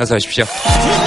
어서 오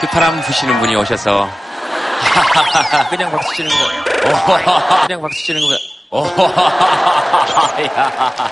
휘파람 부시는 분이 오셔서 그냥 박수 치는 거. 오, 그냥 박수 치는 거. 오, 야.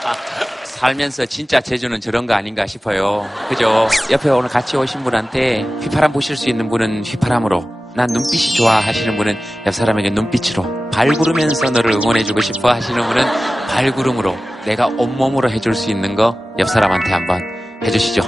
살면서 진짜 제주는 저런 거 아닌가 싶어요. 그죠? 옆에 오늘 같이 오신 분한테 휘파람 보실 수 있는 분은 휘파람으로, 난 눈빛이 좋아 하시는 분은 옆 사람에게 눈빛으로, 발구르면서 너를 응원해주고 싶어 하시는 분은 발구름으로, 내가 온몸으로 해줄 수 있는 거 옆 사람한테 한번 해주시죠.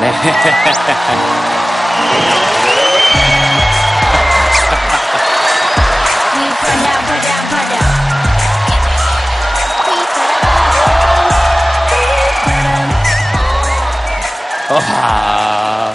네. 와,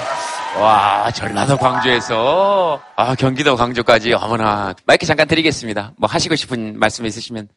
와, 전라도 광주에서, 아, 경기도 광주까지, 어머나. 마이크 잠깐 드리겠습니다. 뭐 하시고 싶은 말씀 있으시면.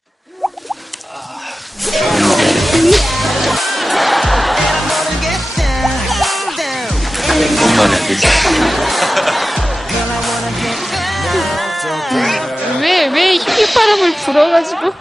왜, 왜 휘파람을 불어가지고.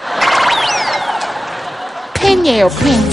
팬이에요, 팬.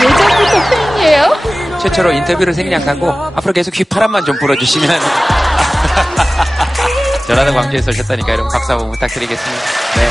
예전부터 팬이에요? 최초로 인터뷰를 생략하고, 앞으로 계속 휘파람만 좀 불어주시면. 전라도 광주에서 오셨다니까 여러분 박수 한번 부탁드리겠습니다. 네.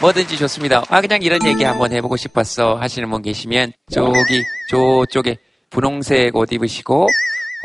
뭐든지 좋습니다. 아, 그냥 이런 얘기 한번 해보고 싶었어 하시는 분 계시면, 저기, 저쪽에 분홍색 옷 입으시고,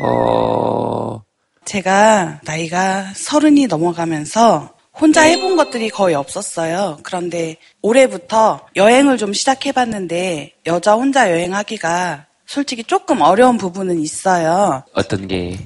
어, 제가 나이가 서른이 넘어가면서 혼자 해본 것들이 거의 없었어요. 그런데 올해부터 여행을 좀 시작해봤는데 여자 혼자 여행하기가 솔직히 조금 어려운 부분은 있어요. 어떤 게,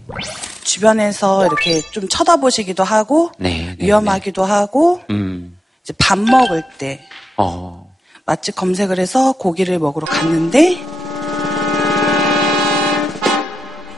주변에서 이렇게 좀 쳐다보시기도 하고 네, 네, 위험하기도 하고 음, 이제 밥 먹을 때 어, 맛집 검색을 해서 고기를 먹으러 갔는데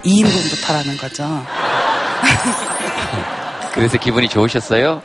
2인분부터라는 거죠. 그래서 기분이 좋으셨어요?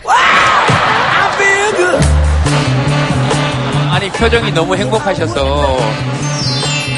아니, 표정이 너무 행복하셔서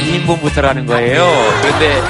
2인분부터라는 거예요. 그런데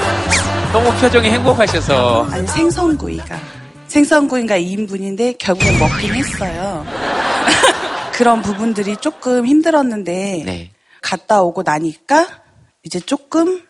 너무 표정이 행복하셔서 아니 생선구이가 생선구이가 2인분인데 결국엔 먹긴 했어요. 그런 부분들이 조금 힘들었는데 네. 갔다 오고 나니까 이제 조금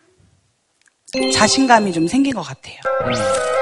자신감이 좀 생긴 것 같아요. 어,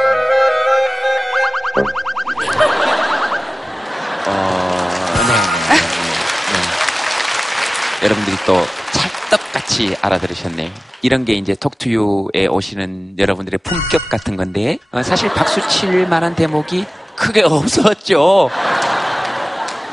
또 찰떡같이 알아들으셨네요. 이런 게 이제 톡투유에 오시는 여러분들의 품격 같은 건데, 어, 사실 박수 칠 만한 대목이 크게 없었죠.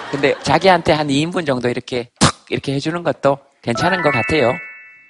근데 자기한테 한 2인분 정도 이렇게 탁 이렇게 해주는 것도 괜찮은 것 같아요.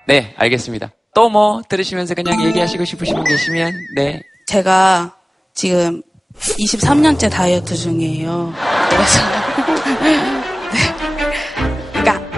네, 알겠습니다. 또 뭐 들으시면서 그냥 얘기하시고 싶으신 분 계시면, 네. 제가 지금 23년째 다이어트 중이에요. 그래서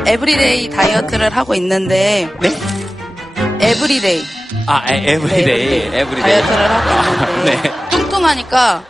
every day 다이어트를 하고 있는데 네? 에브리데이 아, 에- every day, every day. 다이어트를 하고 있는데 네. 뚱뚱하니까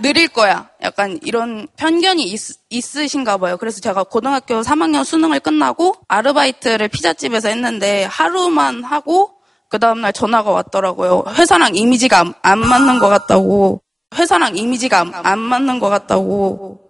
느릴 거야. 약간 이런 편견이 있, 있으신가 봐요. 그래서 제가 고등학교 3학년 수능을 끝나고 아르바이트를 피자집에서 했는데 하루만 하고 그 다음날 전화가 왔더라고요. 회사랑 이미지가 안, 안 맞는 것 같다고. 회사랑 이미지가 안, 안 맞는 것 같다고.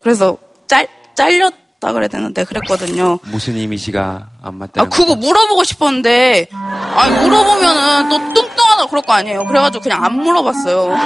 그래서 짤, 잘렸 다 그래야 되는데 그랬거든요. 무슨 이미지가 안 아, 맞다는 그거 물어보고 싶었는데, 아, 물어보면은 또 뚱뚱하다 그럴 거 아니에요. 그래가지고 그냥 안 물어봤어요.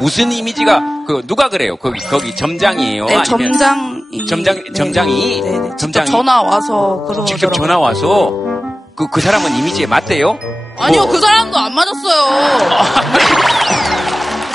무슨 이미지가 그 누가 그래요? 거기 거기 점장이에요. 네, 아니면 점장이. 점장- 네, 점장이? 네, 네. 직접 점장이? 전화 와서 그러더라고요. 직접 전화 와서 그 그 사람은 이미지에 맞대요? 아니요, 뭐- 그 사람도 안 맞았어요.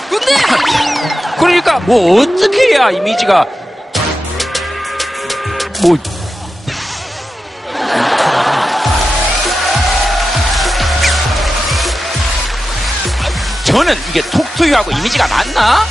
근데, 그러니까 뭐 어떻게 해야 이미지가 뭐. 저는 이게 톡투유하고 이미지가 맞나?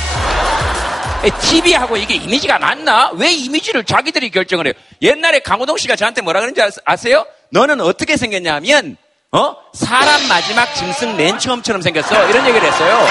TV하고 이게 이미지가 맞나? 왜 이미지를 자기들이 결정을 해요? 옛날에 강호동 씨가 저한테 뭐라 그러는지 아세요? 너는 어떻게 생겼냐면, 어? 사람 마지막 짐승 맨 처음처럼 생겼어. 이런 얘기를 했어요.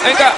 그러니까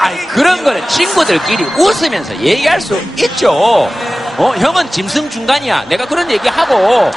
아니, 그런 거는 친구들끼리 웃으면서 얘기할 수 있죠. 어, 형은 짐승 중간이야. 내가 그런 얘기하고,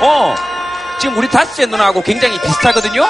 어, 지금 우리 다섯째 누나하고 굉장히 비슷하거든요?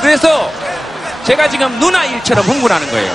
그래서 제가 지금 누나 일처럼 흥분하는 거예요.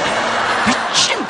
미친!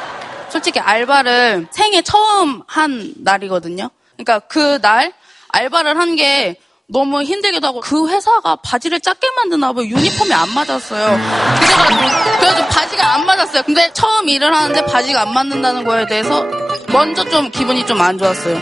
솔직히 알바를 생애 처음 한 날이거든요. 그러니까 그 날 알바를 한 게 너무 힘들기도 하고 그 회사가 바지를 작게 만드나 봐요. 유니폼이 안 맞았어요. 그래가지고 그래서 바지가 안 맞았어요. 근데 처음 일을 하는데 바지가 안 맞는다는 거에 대해서 먼저 좀 기분이 좀 안 좋았어요.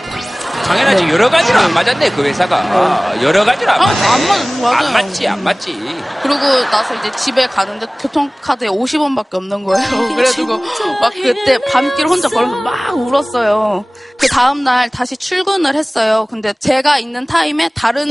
당연하지. 여러 가지로 안 맞았네, 그 회사가. 아, 여러 가지로 안 아, 맞네. 안 맞- 맞아요. 안 맞지, 안 맞지. 그러고 나서 이제 집에 가는데 교통카드에 50원밖에 없는 거예요. 그래가지고 막 그때 밤길 혼자 걸어서 막 울었어요. 그 다음날 다시 출근을 했어요. 근데 제가 있는 타임에 다른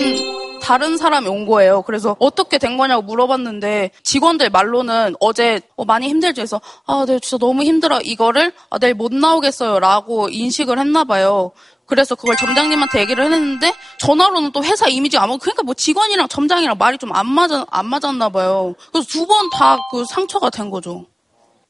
다른 사람이 온 거예요. 그래서 어떻게 된 거냐고 물어봤는데 직원들 말로는 어제 어, 많이 힘들죠. 해서 아, 네, 진짜 너무 힘들어. 이거를 아, 내일 못 나오겠어요 라고 인식을 했나 봐요. 그래서 그걸 점장님한테 얘기를 했는데 전화로는 또 회사 이미지가 아무 그러니까 뭐 직원이랑 점장이랑 말이 좀 안 맞아 안 맞았나 봐요. 그래서 두 번 다 그 상처가 된 거죠.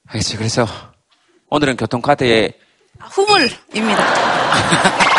알겠어요. 그래서 오늘은 교통카드에 후물입니다.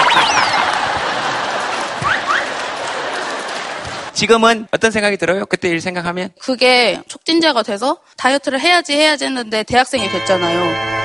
지금은 어떤 생각이 들어요? 그때 일 생각하면? 그게 촉진제가 돼서 다이어트를 해야지 해야지 했는데 대학생이 됐잖아요.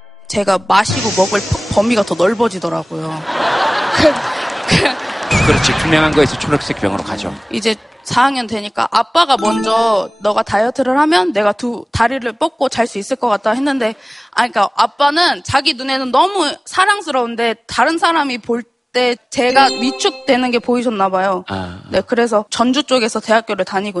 제가 마시고 먹을 버- 범위가 더 넓어지더라고요. 그렇지. 투명한 거에서 초록색 병으로 가죠. 이제 4학년 되니까 아빠가 먼저 너가 다이어트를 하면 내가 두 다리를 뻗고 잘 수 있을 것 같다 했는데 아 그러니까 아빠는 자기 눈에는 너무 사랑스러운데 다른 사람이 볼 때 제가 위축되는 게 보이셨나 봐요. 아. 네, 그래서 전주 쪽에서 대학교를 다니고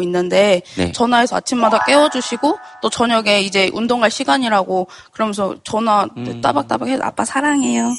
있는데 네. 전화해서 아침마다 깨워주시고 또 저녁에 이제 운동 갈 시간이라고 그러면서 전화 음. 따박따박 해서 아빠 사랑해요.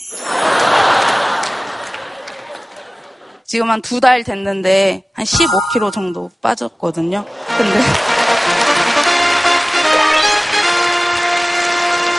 지금 한 두 달 됐는데 한 15kg 정도 빠졌거든요. 근데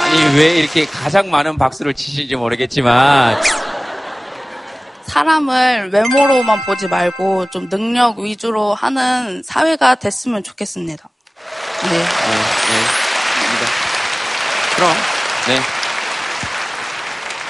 아니, 왜 이렇게 가장 많은 박수를 치시는지 모르겠지만, 사람을 외모로만 보지 말고 좀 능력 위주로 하는 사회가 됐으면 좋겠습니다. 네. 네, 네. 그럼, 네.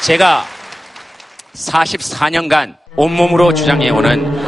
제가 44년간 온몸으로 주장해오는,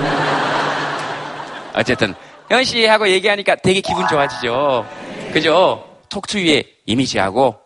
어쨌든, 현 씨하고 얘기하니까 되게 기분 좋아지죠. 그죠? 톡투유의 이미지하고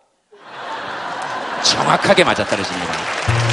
정확하게 맞아떨어집니다.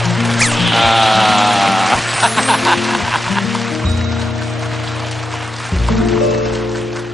아.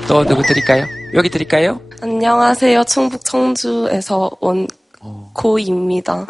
또 누구 드릴까요? 여기 드릴까요? 안녕하세요. 충북 청주에서 온 어. 고이입니다.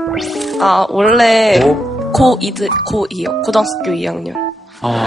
아, 원래 고2드, 고2요. 고등학교 2학년. 어,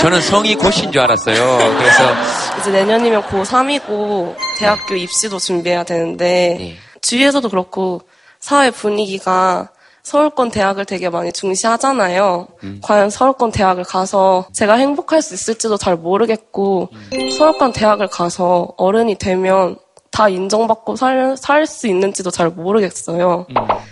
저는 성이 고신 줄 알았어요. 그래서 이제 내년이면 고3이고 대학교 입시도 준비해야 되는데 네. 주위에서도 그렇고 사회 분위기가 서울권 대학을 되게 많이 중시하잖아요. 음. 과연 서울권 대학을 가서 제가 행복할 수 있을지도 잘 모르겠고 서울권 대학을 가서 어른이 되면 다 인정받고 살 수 있는지도 잘 모르겠어요.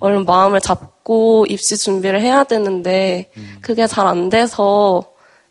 얼른 마음을 잡고 입시 준비를 해야 되는데 그게 잘 안 돼서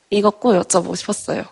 이거 꼭 여쭤보고 싶었어요.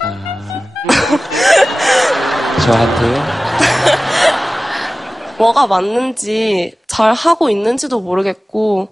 저한테요. 뭐가 맞는지 잘 하고 있는지도 모르겠고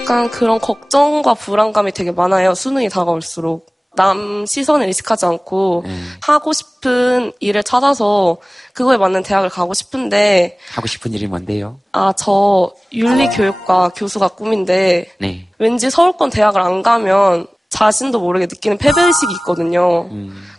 약간 그런 걱정과 불안감이 되게 많아요. 수능이 다가올수록. 남 시선을 의식하지 않고 하고 싶은 일을 찾아서 그거에 맞는 대학을 가고 싶은데 하고 싶은 일이 뭔데요? 아, 저 윤리교육과 교수가 꿈인데 네. 왠지 서울권 대학을 안 가면 자신도 모르게 느끼는 패배의식이 있거든요.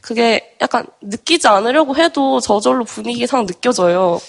그게 약간 느끼지 않으려고 해도 저절로 분위기상 느껴져요.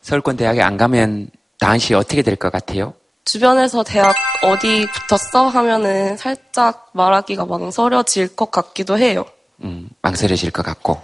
서울권 대학에 안 가면 다은 씨 어떻게 될 것 같아요? 주변에서 대학 어디 붙었어? 하면은 살짝 말하기가 망설여질 것 같기도 해요. 음, 망설여질 것 같고.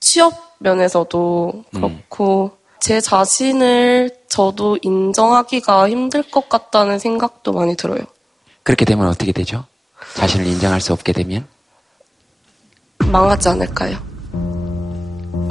취업 면에서도 그렇고, 제 자신을 저도 인정하기가 힘들 것 같다는 생각도 많이 들어요. 그렇게 되면 어떻게 되죠? 자신을 인정할 수 없게 되면? 망하지 않을까요?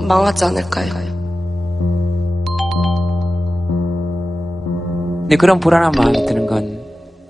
망하지 않을까요? 근데 그런 불안한 마음이 드는 건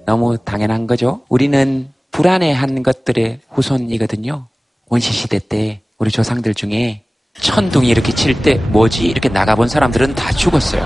너무 당연한 거죠. 우리는 불안해한 것들의 후손이거든요. 원시시대 때 우리 조상들 중에 천둥이 이렇게 칠 때 뭐지? 이렇게 나가본 사람들은 다 죽었어요.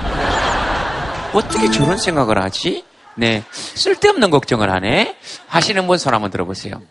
어떻게 저런 생각을 하지? 네. 쓸데없는 걱정을 하네? 하시는 분 손 한번 들어보세요.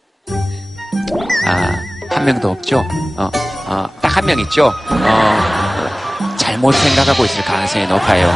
아, 한 명도 없죠? 어, 어, 딱 한 명 있죠? 어, 잘못 생각하고 있을 가능성이 높아요.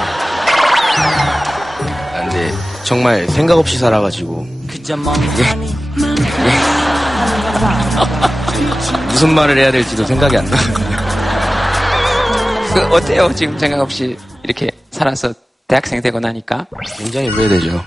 정말 생각 없이 살아가지고 무슨 말을 해야 될지도 생각이 안 나요. 그 어때요? 지금 생각 없이 이렇게 살아서 대학생 되고 나니까? 굉장히 후회되죠.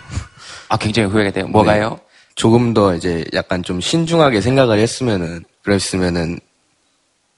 아, 굉장히 후회가 돼요. 뭐가요? 조금 더 이제 약간 좀 신중하게 생각을 했으면은 그랬으면은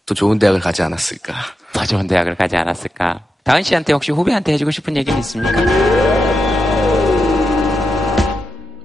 또 좋은 대학을 가지 않았을까. 더 좋은 대학을 가지 않았을까? 다은 씨한테 혹시 후배한테 해주고 싶은 얘기는 있습니까?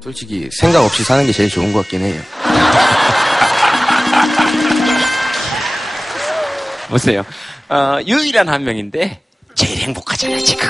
솔직히 생각 없이 사는 게 제일 좋은 것 같긴 해요. 보세요. 어, 유일한 한 명인데 제일 행복하잖아요, 지금.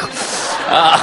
아,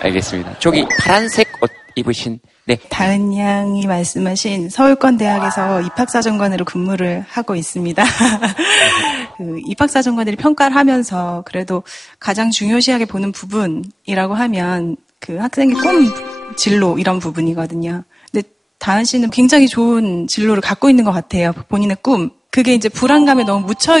알겠습니다. 저기 파란색 옷 입으신 네. 다은 양이 말씀하신 서울권대학에서 입학사정관으로 근무를 하고 있습니다. 그 입학사정관들이 평가를 하면서 그래도 가장 중요시하게 보는 부분이라고 하면 그 학생의 꿈 진로 이런 부분이거든요. 근데 다은 씨는 굉장히 좋은 진로를 갖고 있는 것 같아요. 본인의 꿈. 그게 이제 불안감에 너무 묻혀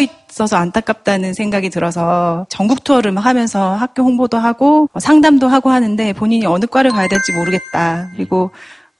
있어서 안타깝다는 생각이 들어서 전국 투어를 막 하면서 학교 홍보도 하고 상담도 하고 하는데 본인이 어느 과를 가야 될지 모르겠다. 그리고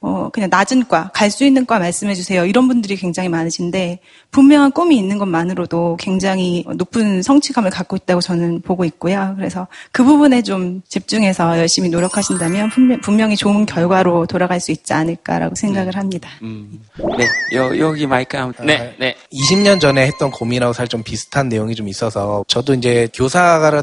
어, 그냥 낮은 과, 갈 수 있는 과 말씀해 주세요. 이런 분들이 굉장히 많으신데, 분명한 꿈이 있는 것만으로도 굉장히 높은 성취감을 갖고 있다고 저는 보고 있고요. 그래서 그 부분에 좀 집중해서 열심히 노력하신다면 분명, 히 좋은 결과로 돌아갈 수 있지 않을까라고 생각을 합니다. 음, 네, 여, 여기 마이크 한 네, 네. 20년 전에 했던 고민하고 사실 좀 비슷한 내용이 좀 있어서, 저도 이제 교사가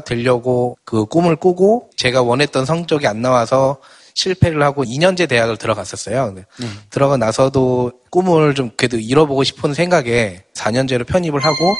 되려고 그 꿈을 꾸고, 제가 원했던 성적이 안 나와서 실패를 하고 2년제 대학을 들어갔었어요. 네. 들어가 나서도 꿈을 좀 그래도 잃어보고 싶은 생각에 4년제로 편입을 하고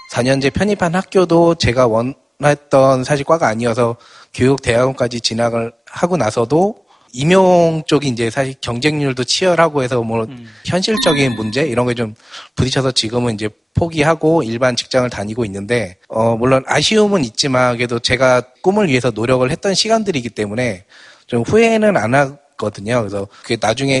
4년제 편입한 학교도 제가 원했던 사실 과가 아니어서 교육대학원까지 진학을 하고 나서도 임용 쪽이 이제 사실 경쟁률도 치열하고 해서 뭐 음. 현실적인 문제 이런 게 좀 부딪혀서 지금은 이제 포기하고 일반 직장을 다니고 있는데 어 물론 아쉬움은 있지만 그래도 제가 꿈을 위해서 노력을 했던 시간들이기 때문에 좀 후회는 안 하거든요. 그래서 그게 나중에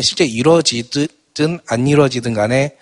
실제 이루어지든 안 이루어지든 간에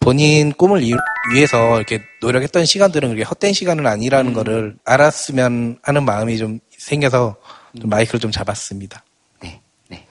본인 꿈을 이, 위해서 이렇게 노력했던 시간들은 그렇게 헛된 시간은 아니라는 음. 거를 알았으면 하는 마음이 좀 생겨서 좀 마이크를 좀 잡았습니다. 네, 네.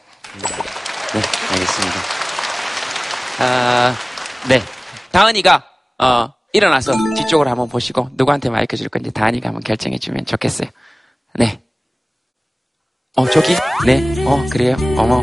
네, 알겠습니다. 아, 네. 다은이가, 어, 일어나서 뒤쪽으로 한번 보시고 누구한테 마이크 줄 건지 다은이가 한번 결정해 주면 좋겠어요. 네. 어, 저기? 네. 어, 그래요? 어머.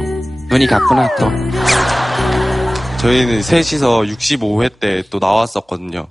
눈이 갔구나, 또. 저희는 셋이서 65회 때 또 나왔었거든요.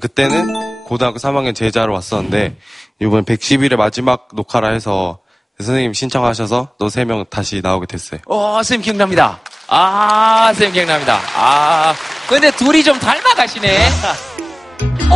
그때는 고등학교 3학년 제자로 왔었는데, 이번 110일의 마지막 녹화라 해서 선생님 신청하셔서 또 세 명 다시 나오게 됐어요. 어, 선생님 기억납니다. 아, 선생님 기억납니다. 아, 근데 둘이 좀 닮아가시네.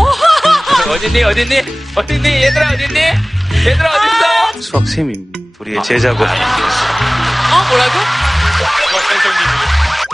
어, 어딨니, 어딨니? 어딨니? 얘들아, 어딨니? 얘들아, 어딨어? 수학쌤입니다. 우리의 제자고. 어, 뭐라고?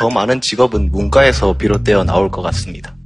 더 많은 직업은 문과에서 비롯되어 나올 것 같습니다.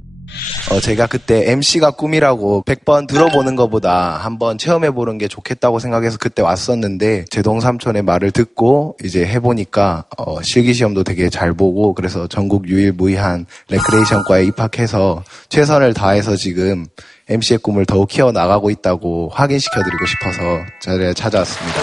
어, 제가 그때 MC가 꿈이라고 100번 들어보는 것보다 한번 체험해보는 게 좋겠다고 생각해서 그때 왔었는데 제동 삼촌의 말을 듣고 이제 해보니까 어, 실기시험도 되게 잘 보고 그래서 전국 유일무이한 레크레이션과에 입학해서 최선을 다해서 지금 MC의 꿈을 더욱 키워나가고 있다고 확인시켜드리고 싶어서 자리에 찾아왔습니다.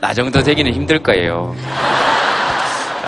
나 정도 되기는 힘들 거예요.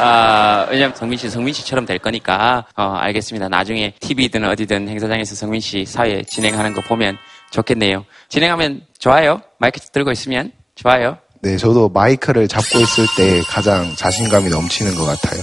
아, 왜냐면 성민 씨, 성민 씨처럼 될 거니까, 어, 알겠습니다. 나중에 TV든 어디든 행사장에서 성민 씨 사회 진행하는 거 보면 좋겠네요. 진행하면 좋아요? 마이크 들고 있으면 좋아요? 네, 저도 마이크를 잡고 있을 때 가장 자신감이 넘치는 것 같아요.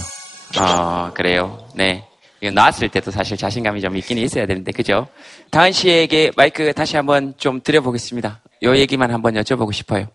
아, 그래요? 네. 이거 나왔을 때도 사실 자신감이 좀 있긴 있어야 되는데, 그죠? 다은 씨에게 마이크 다시 한번 좀 드려보겠습니다. 요 얘기만 한번 여쭤보고 싶어요.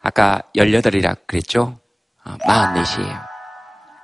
아까 18이라 그랬죠? 어, 44이에요.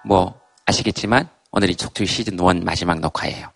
뭐, 아시겠지만, 오늘이 촉투 시즌 1 마지막 녹화예요.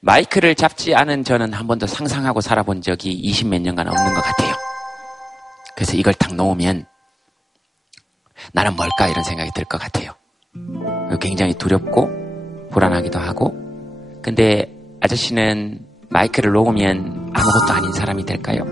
마이크를 잡지 않은 저는 한 번도 상상하고 살아본 적이 20 몇 년간 없는 것 같아요. 그래서 이걸 딱 놓으면, 나는 뭘까? 이런 생각이 들 것 같아요. 굉장히 두렵고, 불안하기도 하고, 근데 아저씨는 마이크를 놓으면 아무것도 아닌 사람이 될까요?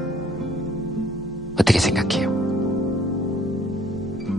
어떻게 생각해요?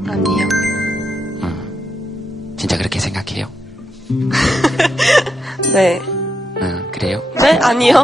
아니요. 진짜 그렇게 생각해요? 네. 응, 그래요? 네? 아니요.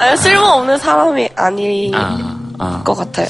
아니, 쓸모없는 사람이 아닐 아, 아. 것 같아요.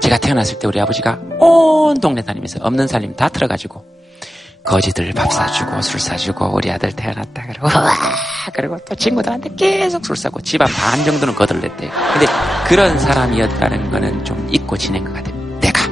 제가 태어났을 때 우리 아버지가 온 동네 다니면서 없는 살림 다 틀어가지고 거지들 밥 사주고 술 사주고 우리 아들 태어났다 그러고 와 그리고 또 친구들한테 계속 술 사고 집안 반 정도는 거들냈대요. 근데 그런 사람이었다는 거는 좀 잊고 지낸 것 같아요. 내가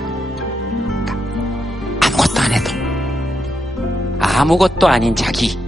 그러니까 아무것도 안 해도 아무것도 아닌 자기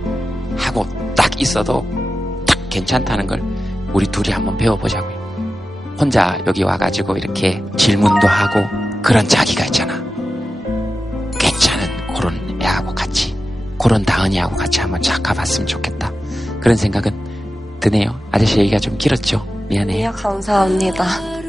하고 딱 있어도 딱 괜찮다는 걸 우리 둘이 한번 배워보자고요. 혼자 여기 와가지고 이렇게 질문도 하고 그런 자기가 있잖아. 괜찮은 그런 애하고 같이 그런 다은이하고 같이 한번 쫙 가봤으면 좋겠다. 그런 생각은 드네요. 아저씨 얘기가 좀 길었죠. 미안해요. 이야, 감사합니다.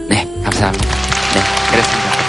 네, 감사합니다. 네, 그렇습니다.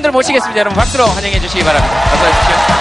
분들 모시겠습니다. 여러분 박수로 환영해 주시기 바랍니다. 어서 오십시오.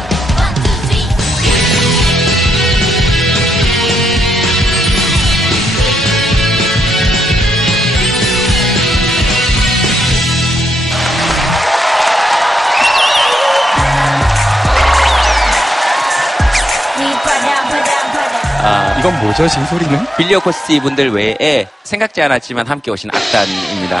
이건 뭐죠, 지금 소리는? 빌리오 코스티 분들 외에 생각지 않았지만 함께 오신 악단입니다.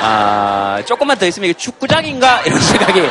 아, 조금만 더 있으면 이게 축구장인가? 이런 생각이.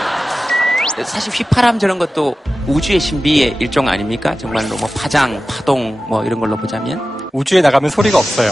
사실 휘파람 저런 것도 우주의 신비의 일종 아닙니까? 정말로 뭐 파장, 파동 뭐 이런 걸로 보자면. 우주에 나가면 소리가 없어요.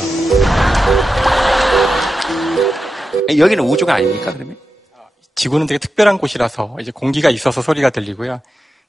여기는 우주가 아닙니까, 그러면? 지구는 되게 특별한 곳이라서 이제 공기가 있어서 소리가 들리고요.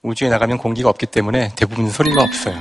우주에 나가면 공기가 없기 때문에 대부분 소리가 없어요.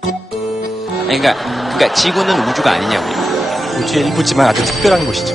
그러니까, 그러니까 지구는 우주가 아니냐고요. 우주의 일부지만 아주 특별한 곳이죠.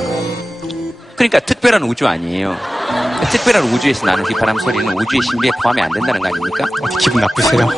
그러니까 특별한 우주 아니에요. 특별한 우주에서 나는 휘파람 소리는 우주의 신비에 포함이 안 된다는 거 아닙니까? 어디 기분 나쁘세요?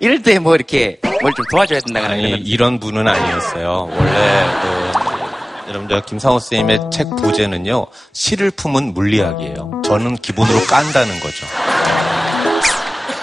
이럴 때 뭐 이렇게 뭘 좀 도와줘야 된다는 아니 이런 분은 아니었어요. 원래 그 여러분들 김상호 선생님의 책 부제는요 시를 품은 물리학이에요. 저는 기본으로 깐다는 거죠.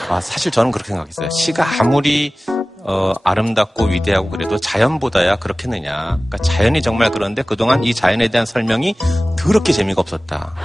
아 사실 저는 그렇게 생각했어요. 시가 아무리 어, 아름답고 위대하고 그래도 자연보다야 그렇겠느냐. 그러니까 자연이 정말 그런데 그동안 이 자연에 대한 설명이 더럽게 재미가 없었다.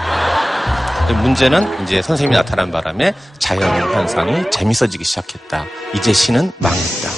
문제는 이제 선생님이 나타난 바람에 자연 현상이 재밌어지기 시작했다. 이제 시는 망했다.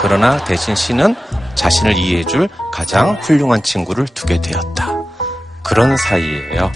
그러나 대신 시는 자신을 이해해줄 가장 훌륭한 친구를 두게 되었다. 그런 사이예요.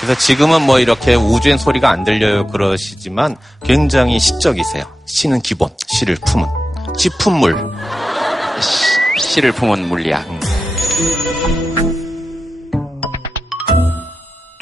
그래서 지금은 뭐 이렇게 우주엔 소리가 안 들려요 그러시지만 굉장히 시적이세요. 시는 기본, 시를 품은. 시품물. 시를 품은 물리학.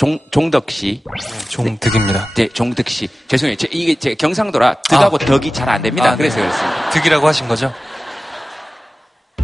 종, 종덕 씨. 종득입니다. 네, 종덕 씨. 죄송해요. 제, 이게 제 경상도라 득하고 덕이 잘 안 됩니다. 아, 그래서 네. 그렇습니다. 득이라고 하신 거죠?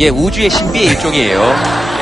예, 우주의 신비의 일종이에요.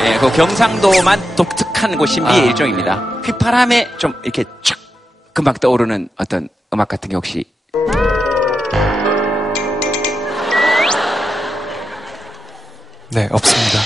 예, 그 경상도만 독특한 그 신비의 아. 일종입니다. 휘파람에 좀 이렇게 촥 금방 떠오르는 어떤 음악 같은 게 혹시 네, 없습니다.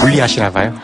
물리하시나 봐요.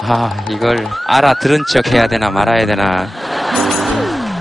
아, 이걸 알아들은 척 해야 되나 말아야 되나.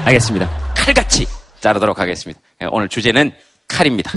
알겠습니다. 칼같이 자르도록 하겠습니다. 예, 오늘 주제는 칼입니다.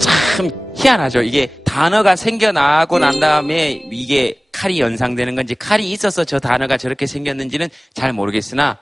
참 희한하죠. 이게 단어가 생겨나고 난 다음에 이게 칼이 연상되는 건지 칼이 있어서 저 단어가 저렇게 생겼는지는 잘 모르겠으나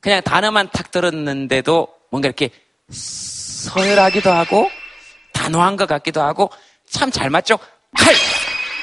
그냥 단어만 탁 들었는데도 뭔가 이렇게 서열하기도 하고 단호한 것 같기도 하고 참 잘 맞죠? 칼!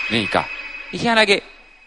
그러니까 희한하게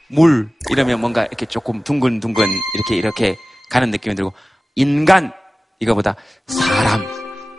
물 이러면 뭔가 이렇게 조금 둥근둥근 이렇게 이렇게 가는 느낌이 들고 인간 이거보다 사람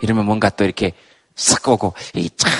이러면 뭔가 또 이렇게 싹 오고 이 참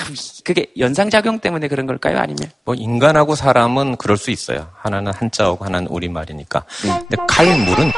그게 연상작용 때문에 그런 걸까요? 아니면 뭐 인간하고 사람은 그럴 수 있어요. 하나는 한자어고 하나는 우리말이니까. 근데 칼물은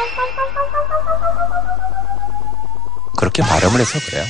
그렇게 발음을 해서 그래요.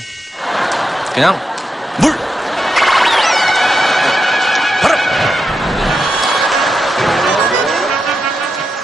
그냥 물.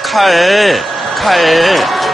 칼, 칼.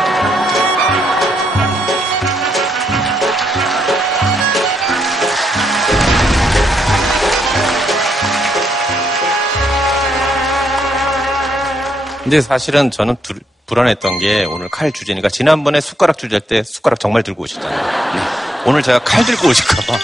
근데 사실은 저는 두- 불안했던 게 오늘 칼 주제니까 지난번에 숟가락 주제 할 때 숟가락 정말 들고 오셨잖아요. 오늘 제가 칼 들고 오실까봐.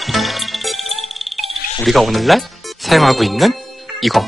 우리가 오늘날 사용하고 있는 이거.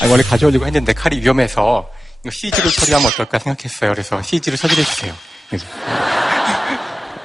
아니, 원래 가져오려고 했는데 칼이 위험해서 이거 CG로 처리하면 어떨까 생각했어요. 그래서 CG로 처리해 주세요.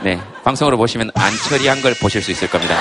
네 방송으로 보시면 안 처리한 걸 보실 수 있을 겁니다.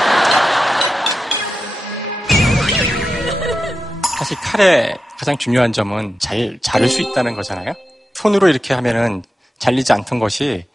사실 칼의 가장 중요한 점은 잘 자를 수 있다는 거잖아요. 손으로 이렇게 하면은 잘리지 않던 것이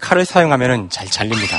칼을 사용하면은 잘 잘립니다.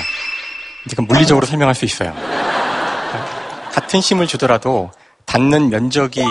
이제 그 물리적으로 설명할 수 있어요. 같은 힘을 주더라도 닿는 면적이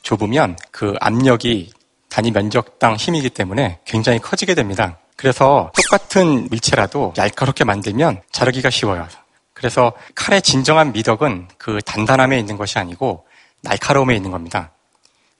좁으면 그 압력이 단위 면적당 힘이기 때문에 굉장히 커지게 됩니다. 그래서 똑같은 물체라도 얄카롭게 만들면 자르기가 쉬워요. 그래서 칼의 진정한 미덕은 그 단단함에 있는 것이 아니고 날카로움에 있는 겁니다.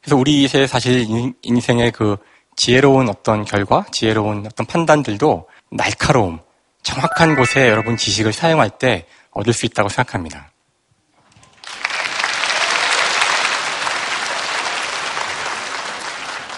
그래서 우리 의 사실 인- 인생의 그 지혜로운 어떤 결과, 지혜로운 어떤 판단들도 날카로움, 정확한 곳에 여러분 지식을 사용할 때 얻을 수 있다고 생각합니다.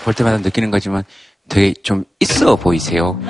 볼 때마다 느끼는 거지만 되게 좀 있어 보이세요.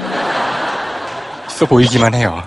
있어 보이기만 해요.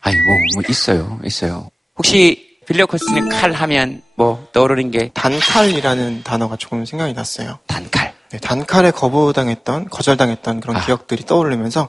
아니 뭐, 뭐 있어요, 있어요. 혹시 빌리어커스는 칼 하면 뭐 떠오르는 게 단칼이라는 단어가 조금 생각이 났어요. 단칼. 네, 단칼에 거부당했던, 거절당했던 그런 기억들이 떠오르면서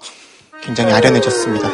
굉장히 아련해졌습니다.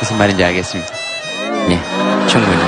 무슨 말인지 알겠습니다. 예, 충분히.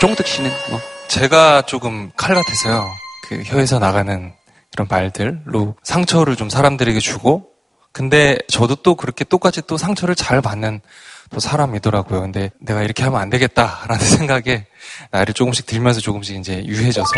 종득 씨는 뭐 제가 조금 칼 같아서요. 그 혀에서 나가는 그런 말들로 상처를 좀 사람들에게 주고, 근데 저도 또 그렇게 똑같이 또 상처를 잘 받는 또 사람이더라고요. 근데 내가 이렇게 하면 안 되겠다라는 생각에 나이를 조금씩 들면서 조금씩 이제 유해져서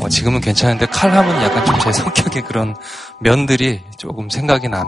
어, 지금은 괜찮은데 칼 하면 약간 좀 제 성격의 그런 면들이 조금 생각이 난.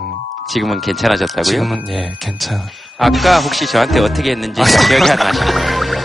지금은 괜찮아졌다고요? 지금은 예 괜찮. 아까 혹시 저한테 어떻게 했는지 기억이 안 나시나요?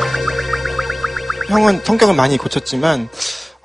형은 성격을 많이 고쳤지만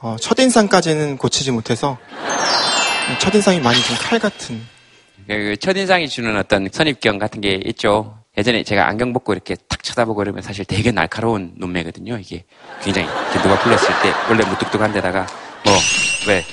어, 첫인상까지는 고치지 못해서 첫인상이 많이 좀 칼 같은 그 첫인상이 주는 어떤 선입견 같은 게 있죠. 예전에 제가 안경 벗고 이렇게 탁 쳐다보고 그러면 사실 되게 날카로운 눈매거든요. 이게 굉장히 누가 불렀을 때 원래 무뚝뚝한 데다가 뭐, 왜,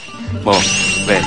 뭐, 왜.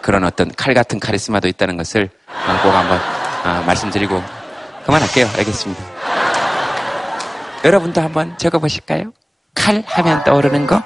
그런 어떤 칼 같은 카리스마도 있다는 것을 어, 꼭 한번 아, 말씀드리고 그만할게요. 알겠습니다. 여러분도 한번 적어보실까요? 칼 하면 떠오르는 거?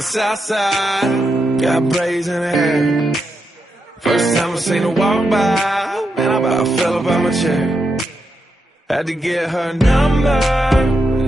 the south side, got braids in her hair. First time I seen her walk by, man, I about fell up out my chair. Had to get her number,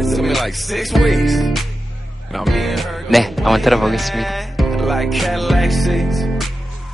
it took me like six weeks. Now me and her 네, 한번 들어보겠습니다. like Cadillac seats.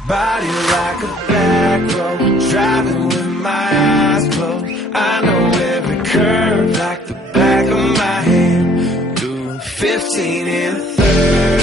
Body like a black road, driving with my eyes closed. I know every curve like the back of my hand. Doing 15 and 30,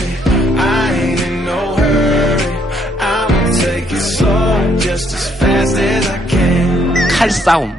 칼싸움.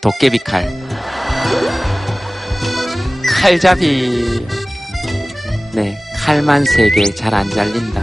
도깨비 칼. 칼잡이. 네, 칼만 세 개 잘 안 잘린다.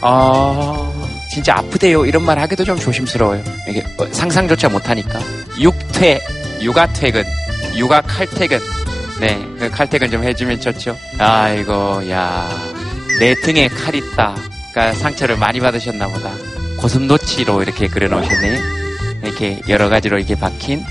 어, 진짜 아프대요 이런 말 하기도 좀 조심스러워요. 이게 어, 상상조차 못하니까 육퇴, 육아 퇴근, 육아 칼퇴근. 네, 그 칼퇴근 좀 해주면 좋죠. 아이고, 야, 내 등에 칼 있다. 그러니까 상처를 많이 받으셨나 보다. 고슴도치로 이렇게 그려놓으셨네요. 이렇게 여러 가지로 이렇게 박힌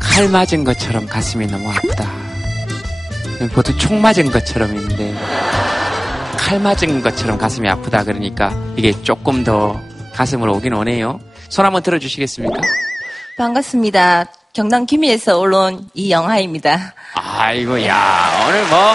칼 맞은 것처럼 가슴이 너무 아프다. 보통 총 맞은 것처럼인데 칼 맞은 것처럼 가슴이 아프다 그러니까 이게 조금 더 가슴으로 오긴 오네요. 손 한번 들어주시겠습니까? 반갑습니다. 경남 김해에서 올라온 이영하입니다. 아이고 야 오늘 뭐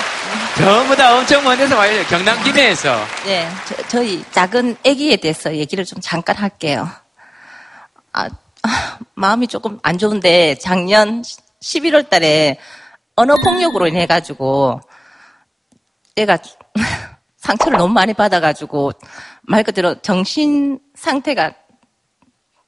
전부 다 엄청 먼 데서 와요. 경남 김해에서. 네, 저, 희 작은 아기에 대해서 얘기를 좀 잠깐 할게요. 아, 아, 마음이 조금 안 좋은데 작년 11월 달에 언어 폭력으로 인해 가지고 애가 상처를 너무 많이 받아가지고 말 그대로 정신 상태가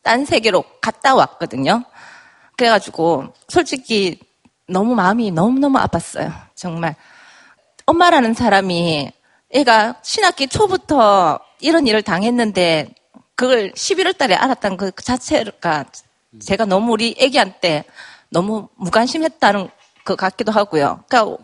딴 세계로 갔다 왔거든요. 그래가지고 솔직히 너무 마음이 너무너무 아팠어요. 정말. 엄마라는 사람이 애가 신학기 초부터 이런 일을 당했는데 그걸 11월 달에 알았다는 그 자체가 제가 너무 우리 애기한테 너무 무관심했다는 것 같기도 하고요. 그러니까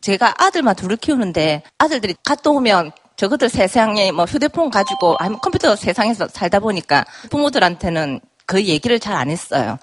제가 아들만 둘을 키우는데 아들들이 갔다 오면 저것들 세상에 뭐 휴대폰 가지고 아니면 컴퓨터 세상에서 살다 보니까 부모들한테는 그 얘기를 잘 안 했어요.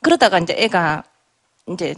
그러다가 이제 애가 이제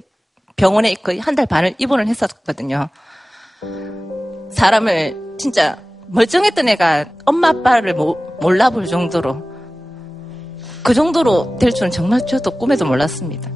병원에 거의 한 달 반을 입원을 했었거든요. 사람을 진짜 멀쩡했던 애가 엄마 아빠를 몰라볼 정도로 그 정도로 될 줄은 정말 저도 꿈에도 몰랐습니다.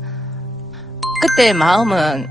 그때 마음은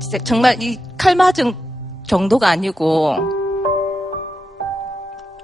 진짜 정말 이 칼 맞은 정도가 아니고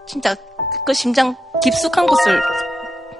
진짜 그 심장 깊숙한 곳을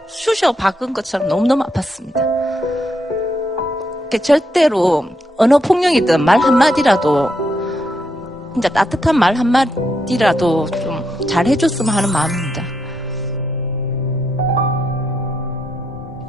쑤셔 박은 것처럼 너무너무 아팠습니다. 절대로 언어 폭력이든 말 한마디라도 진짜 따뜻한 말 한마디라도 좀 잘 해줬으면 하는 마음입니다.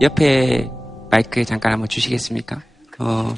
옆에 마이크 잠깐 한번 주시겠습니까? 어,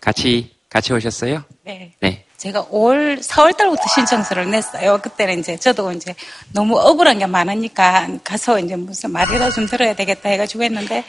같이, 같이 오셨어요? 네. 네. 제가 5월, 4월 달부터 신청서를 냈어요. 그때는 이제 저도 이제 너무 억울한 게 많으니까 가서 이제 무슨 말이라도 좀 들어야 되겠다 해가지고 했는데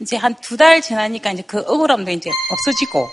이제 한 두 달 지나니까 이제 그 억울함도 이제 없어지고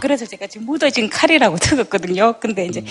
그래서 제가 지금 묻어진 칼이라고 들었거든요. 근데 이제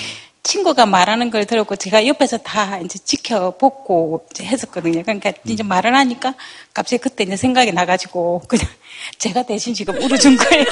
친구가 말하는 걸 들었고 제가 옆에서 다 이제 지켜보고 이제 했었거든요. 그러니까 이제 말을 하니까 갑자기 그때 이제 생각이 나가지고 그냥 제가 대신 지금 울어준 거예요.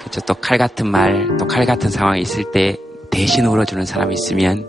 그렇죠. 또 칼 같은 말, 또 칼 같은 상황이 있을 때 대신 울어주는 사람이 있으면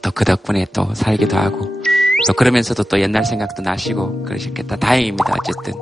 또 그 덕분에 또 살기도 하고 또 그러면서도 또 옛날 생각도 나시고 그러셨겠다. 다행입니다. 어쨌든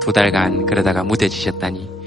두 달간 그러다가 무뎌지셨다니.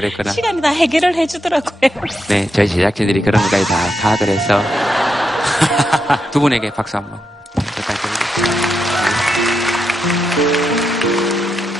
그랬구나. 시간이 다 해결을 해주더라고요. 네, 저희 제작진들이 그런 것까지 다 파악을 해서 두 분에게 박수 한번 부탁드립니다.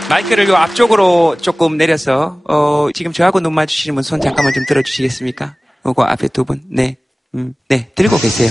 마이크를 요 앞쪽으로 조금 내려서 어, 지금 저하고 눈 마주치는 분 손 잠깐만 좀 들어주시겠습니까? 어, 그 앞에 두 분, 네, 음, 네, 들고 계세요.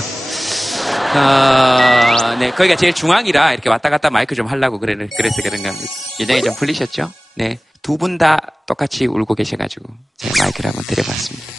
어, 네, 거기가 제일 중앙이라 이렇게 왔다 갔다 마이크 좀 하려고 그래, 그래서 그런 겁니다. 예정이 좀 풀리셨죠? 네. 두 분 다 똑같이 울고 계셔가지고 제가 마이크를 한번 드려봤습니다.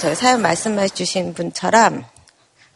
저희 사연 말씀해 주신 분처럼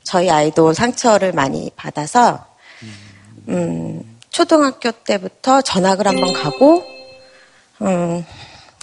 저희 아이도 상처를 많이 받아서 음, 초등학교 때부터 전학을 한번 가고 음,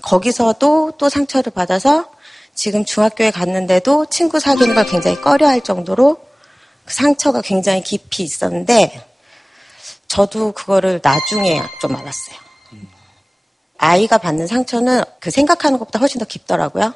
거기서도 또 상처를 받아서 지금 중학교에 갔는데도 친구 사귀는 걸 굉장히 꺼려할 정도로 그 상처가 굉장히 깊이 있었는데 저도 그거를 나중에 좀 알았어요. 아이가 받는 상처는 그 생각하는 것보다 훨씬 더 깊더라고요.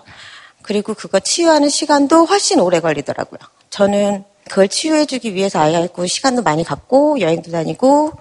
그리고 그거 치유하는 시간도 훨씬 오래 걸리더라고요. 저는 그걸 치유해주기 위해서 아이하고 시간도 많이 갖고 여행도 다니고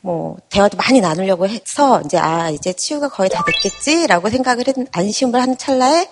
뭐 대화도 많이 나누려고 해서 이제 아 이제 치유가 거의 다 됐겠지라고 생각을 했 안심을 하는 찰나에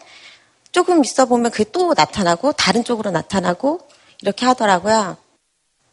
조금 있어 보면 그게 또 나타나고 다른 쪽으로 나타나고 이렇게 하더라고요.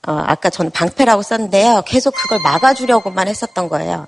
어, 아까 저는 방패라고 썼는데요. 계속 그걸 막아주려고만 했었던 거예요.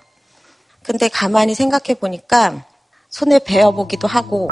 근데 가만히 생각해 보니까 손에 베어보기도 하고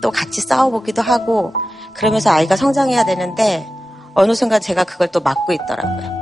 또 같이 싸워보기도 하고 그러면서 아이가 성장해야 되는데 어느 순간 제가 그걸 또 막고 있더라고요.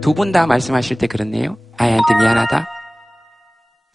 두두분다 말씀하실 때 그렇네요. 아이한테 미안하다.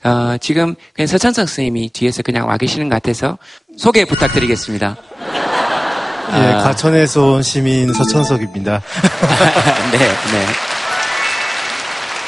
어, 지금 그냥 서천석 선생님이 뒤에서 그냥 와 계시는 것 같아서 소개 부탁드리겠습니다. 예, 아. 가천에서 온 시민 서천석입니다. 네, 네.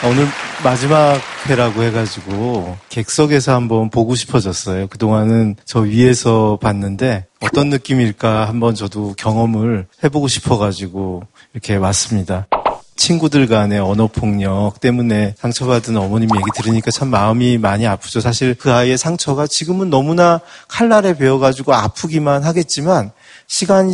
오늘 마지막 회라고 해가지고 객석에서 한번 보고 싶어졌어요. 그동안은 저 위에서 봤는데 어떤 느낌일까 한번 저도 경험을 해보고 싶어가지고 이렇게 왔습니다. 친구들 간의 언어폭력 때문에 상처받은 어머님 얘기 들으니까 참 마음이 많이 아프죠. 사실 그 아이의 상처가 지금은 너무나 칼날에 베어가지고 아프기만 하겠지만 시간이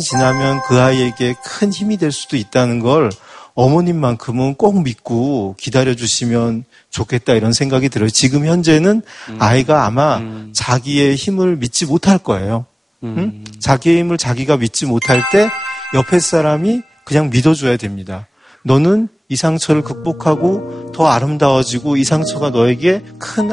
지나면 그 아이에게 큰 힘이 될 수도 있다는 걸 어머님만큼은 꼭 믿고 기다려주시면 좋겠다 이런 생각이 들어요. 지금 현재는 아이가 아마 자기의 힘을 믿지 못할 거예요. 응? 자기의 힘을 자기가 믿지 못할 때 옆에 사람이 그냥 믿어줘야 됩니다. 너는 이 상처를 극복하고 더 아름다워지고 이 상처가 너에게 큰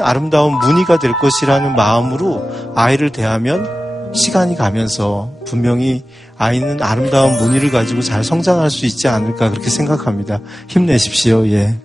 아름다운 무늬가 될 것이라는 마음으로 아이를 대하면 시간이 가면서 분명히 아이는 아름다운 무늬를 가지고 잘 성장할 수 있지 않을까 그렇게 생각합니다. 힘내십시오. 예.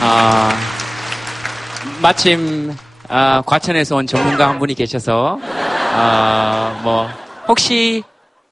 아, 마침 아, 과천에서 온 전문가 한 분이 계셔서 아, 뭐 혹시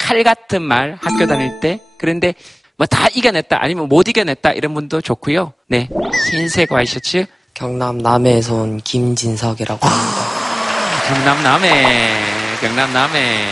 칼 같은 말 학교 다닐 때 그런데 뭐 다 이겨냈다 아니면 못 이겨냈다 이런 분도 좋고요. 네, 흰색 와이셔츠 경남 남해에서 온 김진석이라고 합니다. 경남 남해, 경남 남해.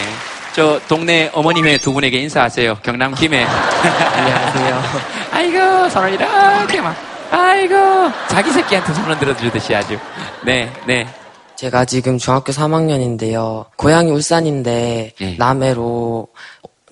저 동네 어머님의 두 분에게 인사하세요. 경남 김해. 안녕하세요. 아이고 손을 이렇게 막. 아이고 자기 새끼한테 손을 들어주듯이 아주. 네, 네. 제가 지금 중학교 3학년인데요. 고향이 울산인데 네. 남해로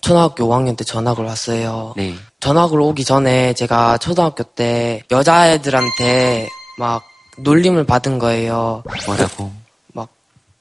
초등학교 5학년 때 전학을 왔어요. 네. 전학을 오기 전에 제가 초등학교 때 여자애들한테 막 놀림을 받은 거예요. 뭐라고? 막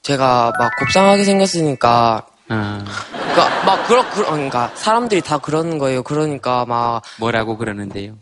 제가 막 곱상하게 생겼으니까 아, 그러니까 막 그러 그러- 그러니까 사람들이 다 그러는 거예요. 그러니까 막 뭐라고 그러는데요?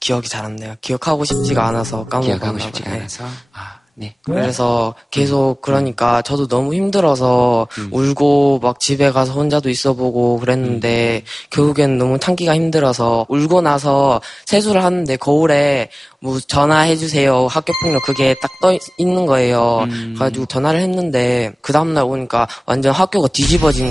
기억이 잘 안 나요. 기억하고 싶지가 않아서 까먹었나 기억하고. 싶지가 네. 않아서. 아, 네. 그래서 계속 그러니까 저도 너무 힘들어서 음. 울고 막 집에 가서 혼자도 있어보고 그랬는데 결국엔 너무 참기가 힘들어서 울고 나서 세수를 하는데 거울에 뭐 전화해주세요 학교폭력 그게 딱 떠 있는 거예요. 음. 그래가지고 전화를 했는데 그 다음날 오니까 완전 학교가 뒤집어진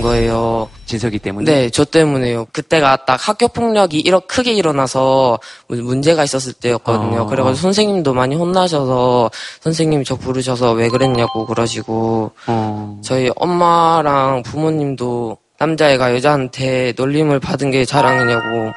거예요. 진석이 때문에? 네, 저 때문에요. 그때가 딱 학교 폭력이 이렇 크게 일어나서 문- 문제가 있었을 때였거든요. 어. 그래가지고 선생님도 많이 혼나셔서 선생님 이 저 부르셔서 왜 그랬냐고 그러시고 어. 저희 엄마랑 부모님도 남자애가 여자한테 놀림을 받은 게 자랑이냐고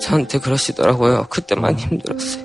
저한테 그러시더라고요. 그때 많이 힘들었어요.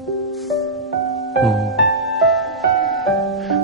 어.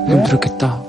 힘들었겠다.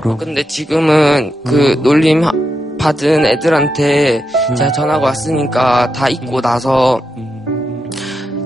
그럼. 근데 지금은 그 놀림 하- 받은 애들한테 제가 전화가 왔으니까 다 잊고 나서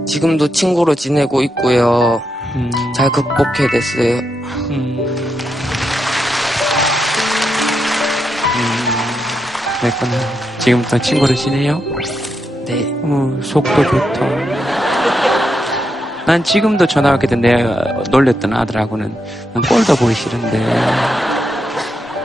지금도 친구로 지내고 있고요. 잘 극복해냈어요. 그랬구나. 지금부터 친구를 지내요? 네. 어, 속도 좋다. 난 지금도 전화 왔게 된 내가 놀렸던 아들하고는 난 꼴도 보기 싫은데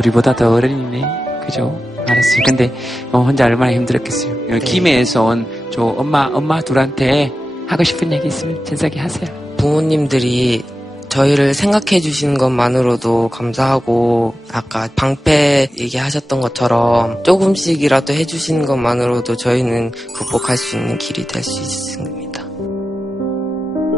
우리보다 더 어른이네. 그죠? 알았어요. 근데 어, 혼자 얼마나 힘들었겠어요. 김해에서 온 저 엄마 엄마 둘한테 하고 싶은 얘기 있으면 진석이 하세요. 부모님들이 저희를 생각해 주시는 것만으로도 감사하고 아까 방패 얘기하셨던 것처럼 조금씩이라도 해주시는 것만으로도 저희는 극복할 수 있는 길이 될 수 있습니다.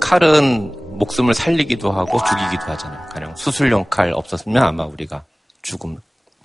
칼은 목숨을 살리기도 하고 죽이기도 하잖아요. 가령 수술용 칼 없었으면 아마 우리가 죽음.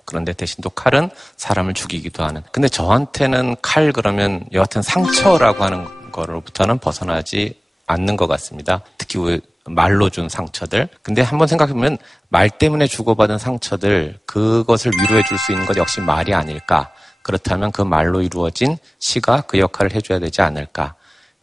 그런데 대신 또 칼은 사람을 죽이기도 하는. 근데 저한테는 칼 그러면 여하튼 상처라고 하는 거로부터는 벗어나지 않는 것 같습니다. 특히 왜 말로 준 상처들. 근데 한번 생각해보면 말 때문에 주고받은 상처들 그것을 위로해 줄 수 있는 것 역시 말이 아닐까. 그렇다면 그 말로 이루어진 시가 그 역할을 해줘야 되지 않을까.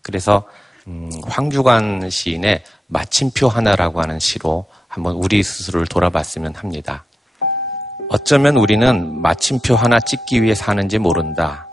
그래서 음, 황규관 시인의 마침표 하나라고 하는 시로 한번 우리 스스로를 돌아봤으면 합니다. 어쩌면 우리는 마침표 하나 찍기 위해 사는지 모른다.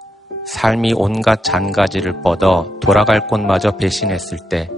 삶이 온갖 잔가지를 뻗어 돌아갈 곳마저 배신했을 때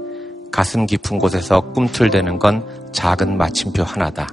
가슴 깊은 곳에서 꿈틀대는 건 작은 마침표 하나다.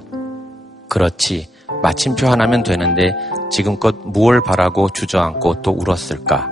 그렇지. 마침표 하나면 되는데 지금껏 무얼 바라고 주저앉고 또 울었을까?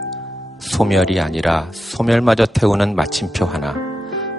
소멸이 아니라 소멸마저 태우는 마침표 하나.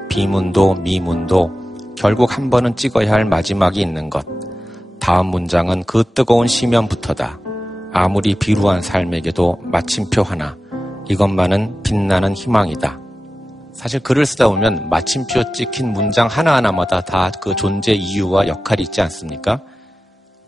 비문도 미문도 결국 한 번은 찍어야 할 마지막이 있는 것. 다음 문장은 그 뜨거운 시면부터다. 아무리 비루한 삶에게도 마침표 하나. 이것만은 빛나는 희망이다. 사실 글을 쓰다 보면 마침표 찍힌 문장 하나하나마다 다 그 존재 이유와 역할이 있지 않습니까?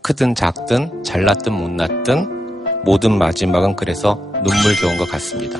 크든 작든 잘났든 못났든 모든 마지막은 그래서 눈물겨운 것 같습니다.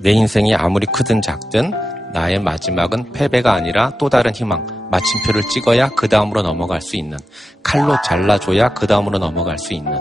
내 인생이 아무리 크든 작든 나의 마지막은 패배가 아니라 또 다른 희망, 마침표를 찍어야 그 다음으로 넘어갈 수 있는, 칼로 잘라줘야 그 다음으로 넘어갈 수 있는.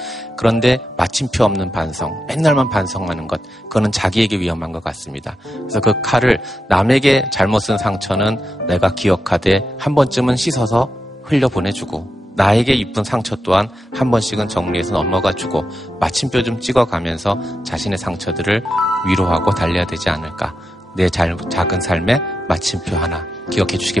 그런데 마침표 없는 반성, 맨날만 반성하는 것, 그거는 자기에게 위험한 것 같습니다. 그래서 그 칼을 남에게 잘못 쓴 상처는 내가 기억하되 한 번쯤은 씻어서 흘려보내주고, 나에게 입은 상처 또한 한 번씩은 정리해서 넘어가주고, 마침표 좀 찍어가면서 자신의 상처들을 위로하고 달려야 되지 않을까. 내 잘- 작은 삶의 마침표 하나 기억해 주시기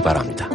바랍니다.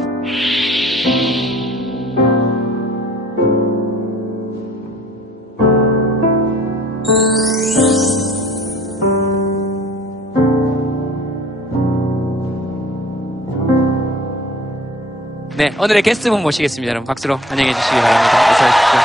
네, 오늘의 게스트분 모시겠습니다. 여러분 박수로 환영해 주시기 바랍니다. 어서 오십시오.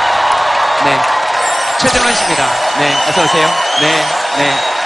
네. 최정원 씨입니다. 네, 어서 오세요. 네, 네.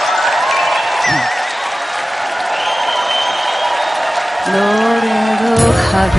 노래도 하고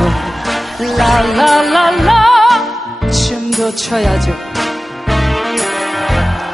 랄랄랄라. 춤도 춰야죠.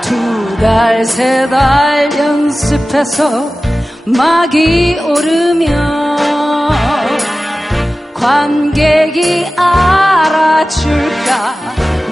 두 달세달 연습해서 막이 오르면 관객이 알아줄까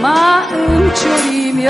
마음 졸이며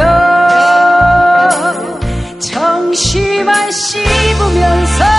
정시만 씹으면서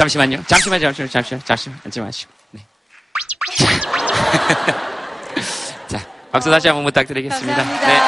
잠시만요. 잠시만요. 잠시만요. 잠시만요. 잠시만요. 앉지 마시고. 네. 자, 박수 다시 한번 부탁드리겠습니다. 네.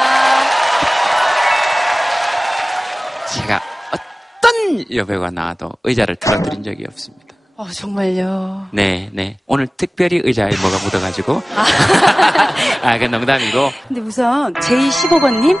제가 어떤 여배우가 나와도 의자를 틀어드린 적이 없습니다. 어, 정말요. 네, 네. 오늘 특별히 의자에 뭐가 묻어가지고. 아, 그 농담이고. 근데 우선 제15번님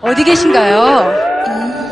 어디 계신가요?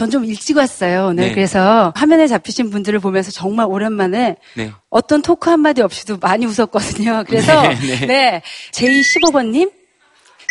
전 좀 일찍 왔어요 오늘 네. 그래서 화면에 잡히신 분들을 보면서 정말 오랜만에 네. 어떤 토크 한마디 없이도 많이 웃었거든요. 그래서 네, 네. 네, 제15번님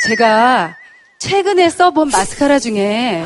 제가 최근에 써본 마스카라 중에 네,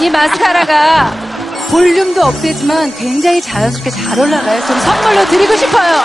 이 마스카라가 볼륨도 업되지만 굉장히 자연스럽게 잘 올라가요. 좀 선물로 드리고 싶어요.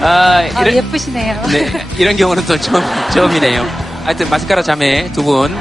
아, 아, 이런, 예쁘시네요. 네, 이런 경우는 또 처음, 처음이네요. 하여튼, 마스카라 자매 두 분,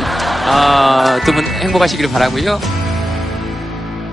어, 두분 행복하시길 바라고요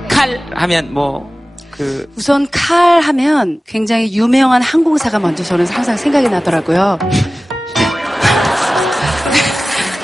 칼 하면 뭐, 그, 우선 칼 하면 굉장히 유명한 항공사가 먼저 저는 항상 생각이 나더라고요.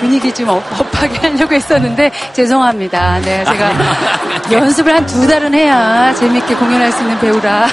분위기 좀 up, up하게 하려고 했었는데 죄송합니다. 네, 제가 연습을 한 두 달은 해야 재밌게 공연할 수 있는 배우라.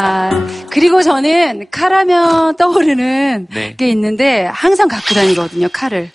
아, 그리고 저는 칼하면 떠오르는 네. 게 있는데 항상 갖고 다니거든요, 칼을.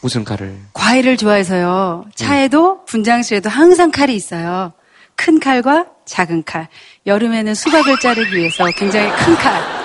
무슨 칼을. 과일을 좋아해서요. 차에도 분장실에도 항상 칼이 있어요. 큰 칼과 작은 칼. 여름에는 수박을 자르기 위해서 굉장히 큰 칼.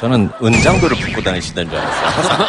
저는 은장도를 붙고 다니시던 줄 알았어요.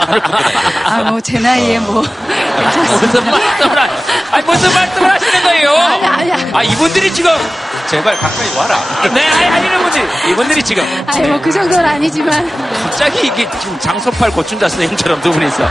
아, 뭐, 제 나이에 뭐. 무슨 말씀을, 하, 아니, 무슨 말씀을 하시는 거예요? 아니, 아니야. 아, 이분들이 지금, 제발 가까이 와라. 네, 아니, 아니는 거지. 이분들이 지금. 아니, 뭐, 그 정도는 아니지만. 갑자기 이게 지금 장소팔 고춘자 선생님처럼 두 분이서.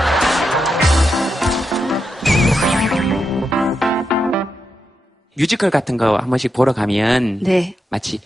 뮤지컬 같은 거 한 번씩 보러 가면 네. 마치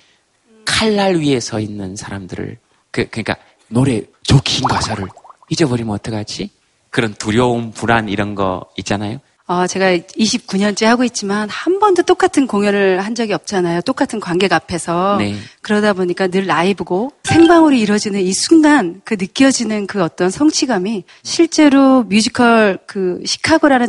칼날 위에 서 있는 사람들을 그 그러니까 노래 저 긴 가사를 잊어버리면 어떡하지? 그런 두려움, 불안 이런 거 있잖아요. 어, 제가 29년째 하고 있지만 한 번도 똑같은 공연을 한 적이 없잖아요. 똑같은 관객 앞에서. 네. 그러다 보니까 늘 라이브고 생방으로 이루어지는 이 순간 그 느껴지는 그 어떤 성취감이 실제로 뮤지컬 그 시카고라는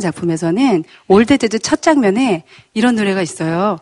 작품에서는 All That Jazz 첫 장면에 이런 노래가 있어요.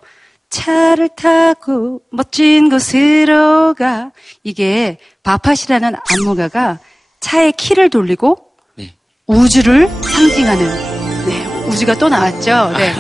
차를 타고 멋진 곳으로 가. 이게 밥 파시라는 안무가가 차의 키를 돌리고 네. 우주를 상징하는 네, 우주가 또 나왔죠. 네.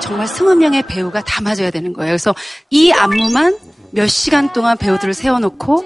정말 승음령의 배우가 담아줘야 되는 거예요. 그래서 이 안무만 몇 시간 동안 배우들을 세워놓고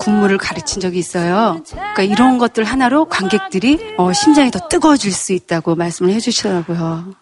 군무를 가르친 적이 있어요. 그러니까 이런 것들 하나로 관객들이 어, 심장이 더 뜨거워질 수 있다고 말씀을 해주시더라고요.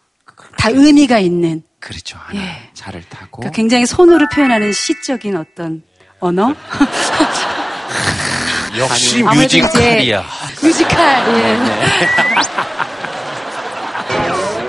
다 의미가 있는. 그렇죠. 하나 차를 타고. 그러니까 굉장히 손으로 표현하는 시적인 어떤 언어? 역시 뮤지컬이야. 뮤지컬, 예. 네.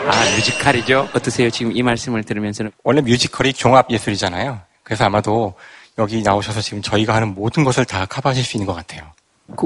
아, 뮤지컬이죠. 어떠세요? 지금 이 말씀을 들으면서는. 원래 뮤지컬이 종합 예술이잖아요. 그래서 아마도 여기 나오셔서 지금 저희가 하는 모든 것을 다 커버하실 수 있는 것 같아요.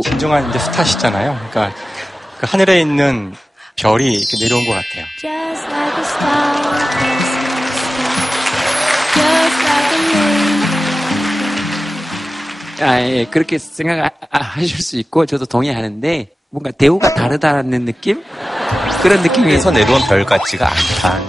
진정한 이제 스타시잖아요. 그러니까 그 하늘에 있는 별이 이렇게 내려온 것 같아요. 아, 예, 그렇게 생각하실 수 있고, 저도 동의하는데, 뭔가 대우가 다르다는 느낌? 그런 느낌이. 에서 내려온 별 같지가 않다.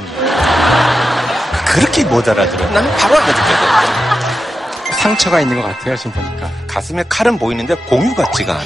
그렇게 못 알아들어. 나는 바로 알아듣거든. 상처가 있는 것 같아요, 지금 보니까. 가슴에 칼은 보이는데 공유 같지가 않아.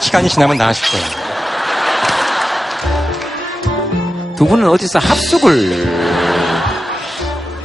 시간이 지나면 나아질 거예요. 두 분은 어디서 합숙을.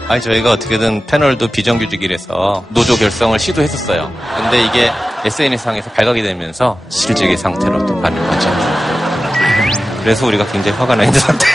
아니, 저희가 어떻게든 패널도 비정규직이라서 노조 결성을 시도했었어요. 근데 이게 SNS상에서 발각이 되면서 실직의 상태로 또 가는 거죠. 그래서 우리가 굉장히 화가 나 있는 상태.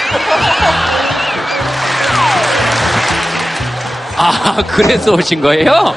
아, 그래서 오신 거예요?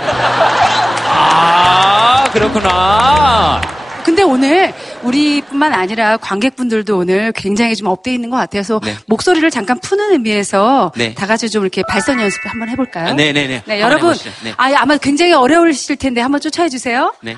아, 그렇구나. 근데 오늘 우리뿐만 아니라 관객분들도 오늘 굉장히 좀 up돼 있는 것 같아서 네. 목소리를 잠깐 푸는 의미에서 네. 다 같이 좀 이렇게 발성 연습 한번 해볼까요? 아, 네네네. 네, 한번 여러분, 해보시죠. 네. 아, 아마 굉장히 어려우실 텐데 한번 쫓아해 주세요. 네.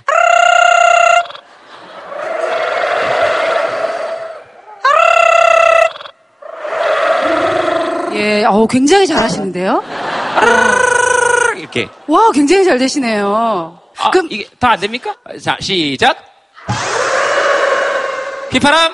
예, 어, 굉장히 잘하시는데요. 이렇게. 와, 굉장히 잘 되시네요. 아, 그럼 이게 다 안 됩니까? 자, 시작. 휘파람.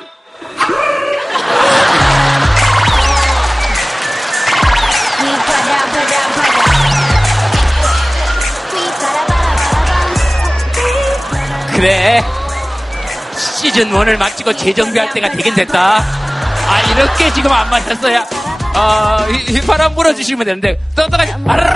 그래. 시즌 1을 마치고 재정비할 때가 되긴 됐다. 아, 이렇게 지금 안 맞았어야. 어, 휘- 휘파람 불어주시면 되는데, 떠떠가지. 아르르르르.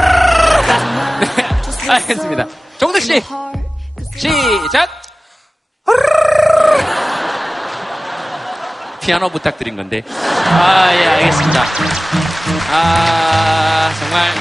네, 알겠습니다. 정득 씨. 시작. 피아노 부탁드린 건데. 아, 예, 알겠습니다. 아, 정말,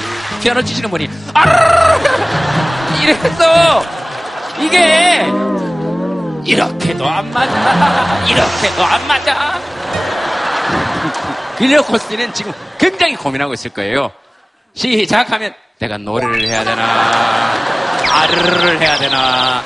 피아노 치시는 분이, 아! 이랬어! 이게, 이렇게도 안 맞아. 이렇게도 안 맞아. 빌려 코스는 지금 굉장히 고민하고 있을 거예요. 시작하면, 내가 노래를 해야 되나, 아르르를 해야 되나,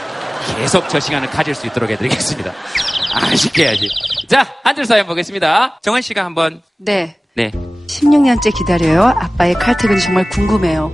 계속 저 시간을 가질 수 있도록 해드리겠습니다. 아쉽게 해야지. 자, 한줄 사연 보겠습니다. 정원 씨가 한번, 네. 네. 16년째 기다려요. 아빠의 칼퇴근이 정말 궁금해요.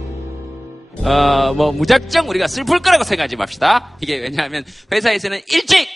어, 뭐, 무작정 우리가 슬플 거라고 생각하지 맙시다. 이게 왜냐하면 회사에서는 일찍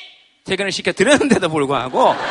퇴근을 시켜 드렸는데도 불구하고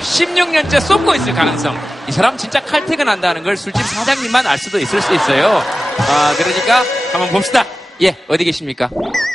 16년째 쏟고 있을 가능성. 이 사람 진짜 칼퇴근 한다는 걸 술집 사장님만 알 수도 있을 수 있어요. 아, 그러니까 한번 봅시다. 예, 어디 계십니까?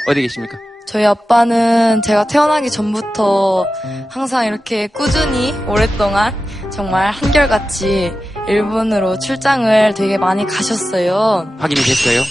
어디 계십니까? 저희 아빠는 제가 태어나기 전부터 항상 이렇게 꾸준히 오랫동안 정말 한결같이 일본으로 출장을 되게 많이 가셨어요. 확인이 됐어요?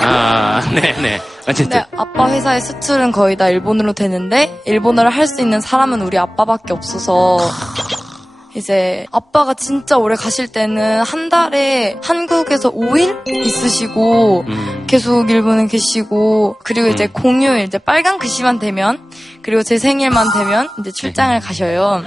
아, 네네. 어쨌든. 근데 아빠 회사의 수출은 거의 다 일본어로 되는데 일본어를 할 수 있는 사람은 우리 아빠밖에 없어서 이제 아빠가 진짜 오래 가실 때는 한 달에 한국에서 5일 있으시고 음. 계속 일본에 계시고 그리고 이제 공휴일 이제 빨간 글씨만 되면 그리고 제 생일만 되면 이제 출장을 가셔요.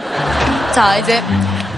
자 이제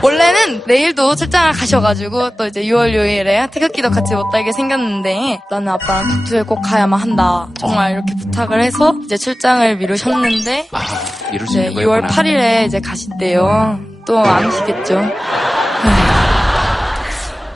원래는 내일도 출장을 가셔가지고 또 이제 6월 6일에 태극기도 같이 못 달게 생겼는데 나는 아빠랑 독주에 꼭 가야만 한다. 정말 이렇게 부탁을 해서 이제 출장을 미루셨는데 수 이제 있는 6월 거였구나. 8일에 이제 가신대요. 또 아시겠죠?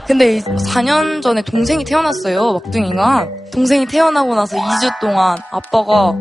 근데 이 4년 전에 동생이 태어났어요, 막둥이가. 동생이 태어나고 나서 2주 동안 아빠가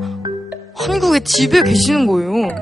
한국에 집에 계시는 거예요.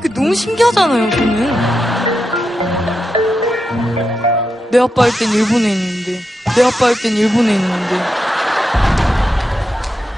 그게 너무 신기하잖아요, 저는. 내 아빠일 땐 일본에 있는데, 내 아빠일 땐 일본에 있는데.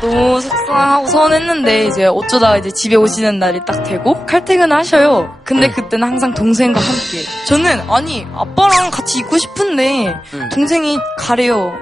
너무 속상하고 서운했는데 이제 어쩌다가 이제 집에 오시는 날이 딱 되고 칼퇴근을 하셔요. 근데 그때는 항상 동생과 함께. 저는 아니 아빠랑 같이 있고 싶은데 동생이 가래요.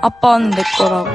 아빠는 내 거라고.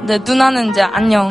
근데 누나는 이제 안녕.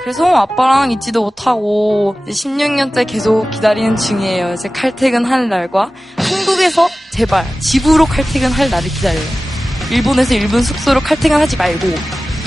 그래서 아빠랑 있지도 못하고 이제 16년째 계속 기다리는 중이에요. 이제 칼퇴근 하는 날과 한국에서 제발 집으로 칼퇴근 할 날을 기다려요. 일본에서 일본 숙소로 칼퇴근 하지 말고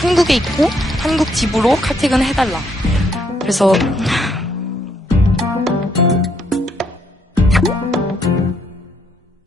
한국에 있고 한국 집으로 칼퇴근 해달라. 그래서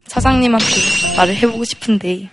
사장님한테 말을 해보고 싶은데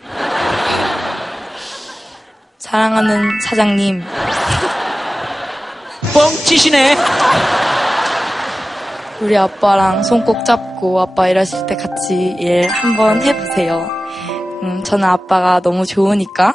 사랑하는 사장님 뻥치시네. 우리 아빠랑 손 꼭 잡고 아빠 일하실 때 같이 일 한번 해보세요. 음, 저는 아빠가 너무 좋으니까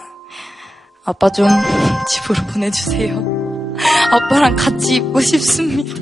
아빠 좀 집으로 보내주세요. 아빠랑 같이 있고 싶습니다.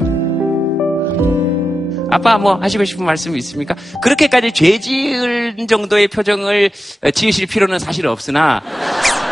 아빠 뭐 하시고 싶은 말씀 있습니까? 그렇게까지 죄 지을 정도의 표정을 어, 지으실 필요는 사실 없으나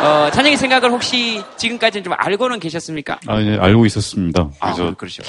어, 찬영의 생각을 혹시 지금까지는 좀 알고는 계셨습니까? 아, 예, 알고 있었습니다. 아, 그래서 그러시죠.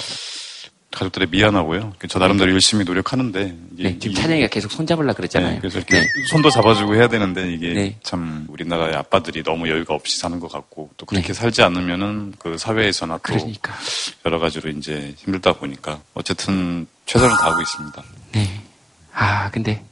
가족들에 미안하고요. 저 나름대로 열심히 노력하는데 네, 지금 찬영이가 계속 손잡으려 그랬잖아요. 네, 그래서 이렇게 손도 잡아주고 해야 되는데 이게 네. 참 우리나라의 아빠들이 너무 여유가 없이 사는 것 같고 또 그렇게 살지 않으면은 그 사회에서나 또 네. 그러니까. 여러 가지로 이제 힘들다 보니까 어쨌든 최선을 다하고 있습니다. 네. 아, 근데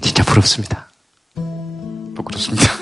진짜 부럽습니다. 부끄럽습니다.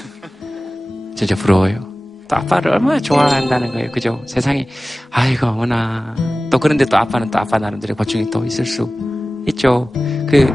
진짜 부러워요. 또 아빠를 얼마나 좋아한다는 거예요. 그죠? 세상에, 아이고, 어머나. 또 그런데 또 아빠는 또 아빠 나름대로 고충이 또 있을 수 있죠. 그,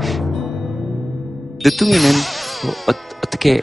늦둥이는 뭐 어, 어떻게,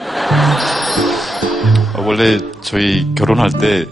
어, 원래 저희 결혼할 때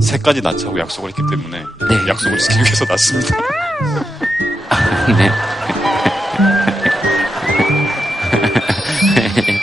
세 가지 낳자고 약속을 했기 때문에 네. 약속을 지키기 위해서 낳습니다. 네.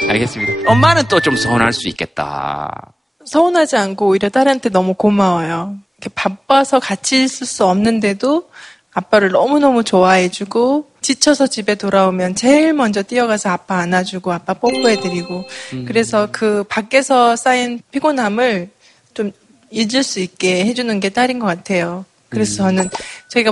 알겠습니다. 엄마는 또 좀 서운할 수 있겠다. 서운하지 않고 오히려 딸한테 너무 고마워요. 이렇게 바빠서 같이 있을 수 없는데도 아빠를 너무너무 좋아해주고 지쳐서 집에 돌아오면 제일 먼저 뛰어가서 아빠 안아주고 아빠 뽀뽀해드리고 음. 그래서 그 밖에서 쌓인 피곤함을 좀 잊을 수 있게 해주는 게 딸인 것 같아요. 그래서 저는 저희가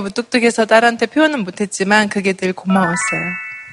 무뚝뚝해서 딸한테 표현은 못했지만 그게 늘 고마웠어요.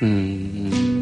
음,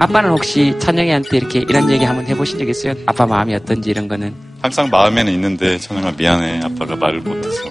아빠는 혹시 찬영이한테 이렇게 이런 얘기 한번 해보신 적 있어요? 아빠 마음이 어떤지 이런 거는? 항상 마음에는 있는데 천영아 미안해 아빠가 말을 못해서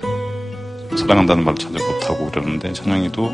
사랑한다는 말을 전혀 못하고 그러는데 천영이도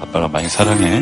아빠가 많이 사랑해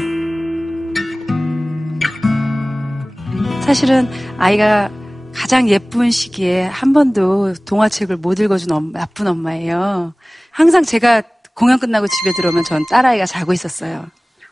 사실은 아이가 가장 예쁜 시기에 한 번도 동화책을 못 읽어준 엄- 나쁜 엄마예요. 항상 제가 공연 끝나고 집에 들어오면 전 딸아이가 자고 있었어요.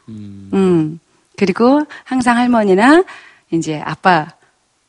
음. 그리고 항상 할머니나 이제 아빠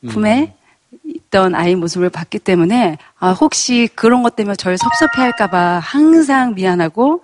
품에 있던 아이 모습을 봤기 때문에 아, 혹시 그런 것 때문에 저를 섭섭해 할까봐 항상 미안하고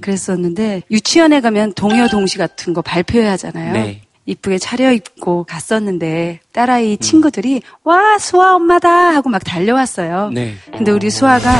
그랬었는데 유치원에 가면 동요 동시 같은 거 발표해야 하잖아요. 네. 이쁘게 차려입고 갔었는데 딸아이 친구들이 와 수아 엄마다 하고 막 달려왔어요. 네. 근데 우리 수아가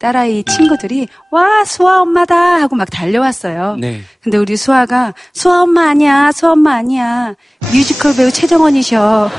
딸아이 친구들이 와 수아 엄마다 하고 막 달려왔어요. 네. 근데 우리 수아가 수아 엄마 아니야, 수아 엄마 아니야. 뮤지컬 배우 최정원이셔.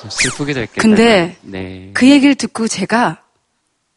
좀 슬프게 됐겠다. 근데 네. 그 얘기를 듣고 제가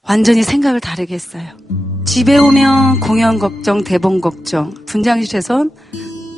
완전히 생각을 다르게 했어요. 집에 오면 공연 걱정, 대본 걱정, 분장실에선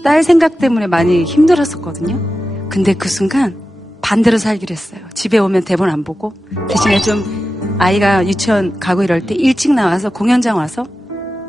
딸 생각 때문에 많이 힘들었었거든요. 근데 그 순간 반대로 살기로 했어요. 집에 오면 대본 안 보고 대신에 좀 아이가 유치원 가고 이럴 때 일찍 나와서 공연장 와서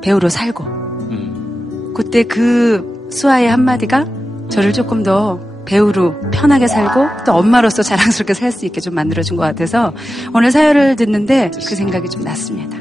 배우로 살고 그때 그 수아의 한마디가 저를 조금 더 배우로 편하게 살고 또 엄마로서 자랑스럽게 살 수 있게 좀 만들어준 것 같아서 오늘 사연을 듣는데 그 생각이 좀 났습니다.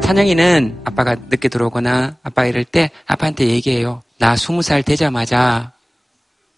찬영이는 아빠가 늦게 들어오거나 아빠 이럴 때 아빠한테 얘기해요. 나 스무 살 되자마자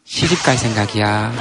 시집 갈 생각이야.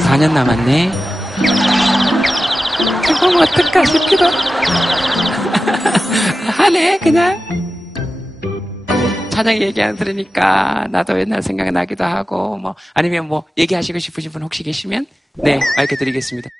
4년 남았네. 그럼 어떨까 싶기도 하네, 그냥. 찬영이 얘기 안 들으니까 나도 옛날 생각이 나기도 하고, 뭐, 아니면 뭐, 얘기하시고 싶으신 분 혹시 계시면? 네, 마이크 드리겠습니다.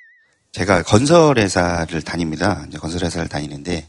제가 건설회사를 다닙니다. 건설회사를 다니는데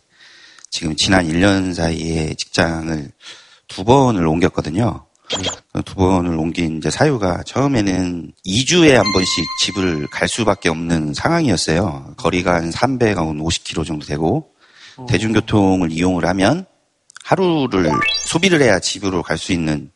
지금 지난 1년 사이에 직장을 두 번을 옮겼거든요. 그두 번을 옮긴 이제 사유가 처음에는 2주에 한 번씩 집을 갈 수밖에 없는 상황이었어요. 거리가 한 300, 한 50km 정도 되고 대중교통을 이용을 하면 하루를 소비를 해야 집으로 갈 수 있는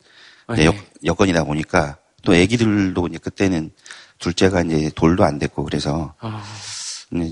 네. 여, 여건이다 보니까 또 애기들도 이제 그때는 둘째가 이제 돌도 안 됐고 그래서 아,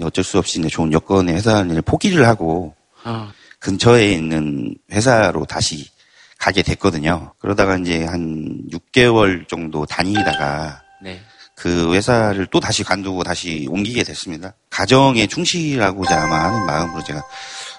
어쩔 수 없이 이제 좋은 여건의 회사를 포기를 하고 아, 근처에 있는 회사로 다시 가게 됐거든요. 그러다가 이제 한 6개월 정도 다니다가 네. 그 회사를 또 다시 관두고 다시 옮기게 됐습니다. 가정에 충실하고자 아마 하는 마음으로 제가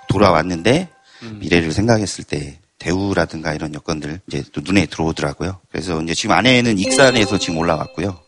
돌아왔는데 미래를 생각했을 때 대우라든가 이런 여건들 이제 또 눈에 들어오더라고요. 그래서 이제 지금 아내는 익산에서 지금 올라왔고요.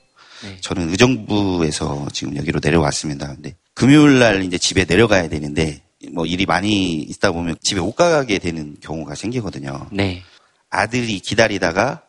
저는 의정부에서 지금 여기로 내려왔습니다. 근데 금요일 날 이제 집에 내려가야 되는데 뭐 일이 많이 있다 보면 집에 못 가게 되는 경우가 생기거든요. 네. 아들이 기다리다가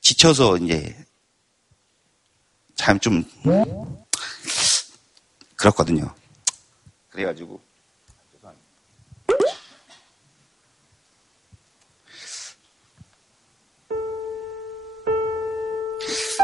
지쳐서 이제 참 좀 그렇거든요. 그래가지고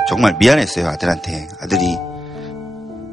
정말 미안했어요 아들한테 아들이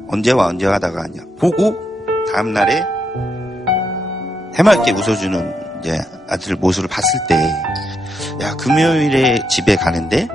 언제와 언제 하다가 그냥 보고 다음 날에 해맑게 웃어주는 이제 아들 모습을 봤을 때, 야, 금요일에 집에 가는데,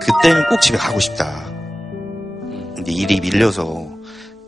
그때는 꼭 집에 가고 싶다. 근데 일이 밀려서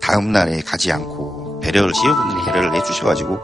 다음날에 가지 않고, 배려를, 시어머니 배려를 해주셔가지고,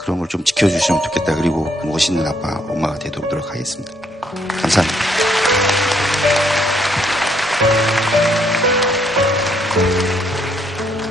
그런 걸 좀 지켜주시면 좋겠다. 그리고 멋있는 아빠, 엄마가 되도록 하겠습니다. 감사합니다.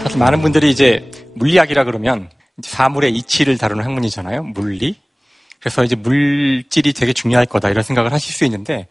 사실 많은 분들이 이제 물리학이라 그러면 사물의 이치를 다루는 학문이잖아요. 물리. 그래서 이제 물질이 되게 중요할 거다 이런 생각을 하실 수 있는데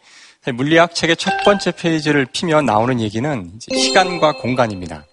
물리학 책의 첫 번째 페이지를 피면 나오는 얘기는 시간과 공간입니다.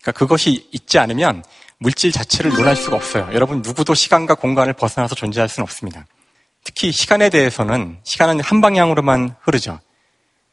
그러니까 그것이 있지 않으면 물질 자체를 논할 수가 없어요. 여러분 누구도 시간과 공간을 벗어나서 존재할 수는 없습니다. 특히 시간에 대해서는 시간은 한 방향으로만 흐르죠.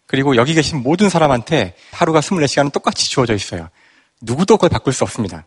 그리고 여기 계신 모든 사람한테 하루가 24시간은 똑같이 주어져 있어요. 누구도 그걸 바꿀 수 없습니다.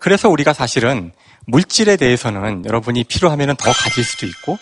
그래서 우리가 사실은 물질에 대해서는 여러분이 필요하면 더 가질 수도 있고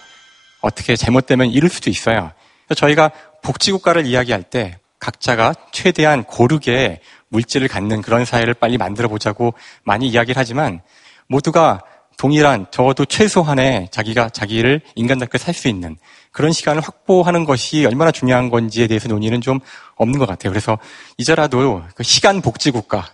어떻게 잘못되면 잃을 수도 있어요. 그래서 저희가 복지국가를 이야기할 때 각자가 최대한 고르게 물질을 갖는 그런 사회를 빨리 만들어 보자고 많이 이야기를 하지만 모두가 동일한 적어도 최소한의 자기가 자기를 인간답게 살 수 있는 그런 시간을 확보하는 것이 얼마나 중요한 건지에 대해서 논의는 좀 없는 것 같아요. 그래서 이제라도 그 시간 복지 국가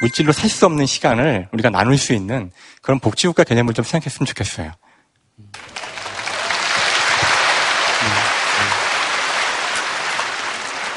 물질로 살 수 없는 시간을 우리가 나눌 수 있는 그런 복지국가 개념을 좀 생각했으면 좋겠어요.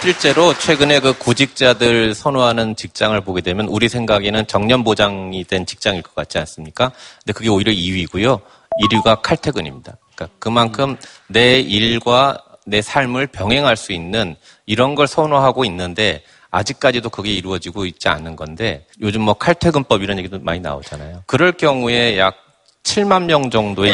실제로 최근에 그 구직자들 선호하는 직장을 보게 되면 우리 생각에는 정년 보장이 된 직장일 것 같지 않습니까? 근데 그게 오히려 2위고요. 1위가 칼퇴근입니다. 그러니까 그만큼 내 일과 내 삶을 병행할 수 있는 이런 걸 선호하고 있는데 아직까지도 그게 이루어지고 있지 않은 건데 요즘 뭐 칼퇴근법 이런 얘기도 많이 나오잖아요. 그럴 경우에 약 7만 명 정도의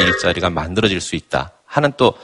일자리가 만들어질 수 있다 하는 또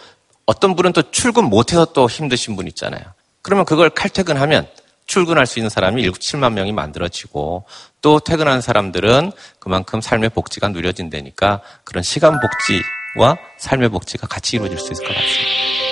어떤 분은 또 출근 못해서 또 힘드신 분 있잖아요. 그러면 그걸 칼퇴근하면 출근할 수 있는 사람이 7, 7만 명이 만들어지고 또 퇴근한 사람들은 그만큼 삶의 복지가 누려진다니까 그런 시간 복지와 삶의 복지가 같이 이루어질 수 있을 것 같습니다.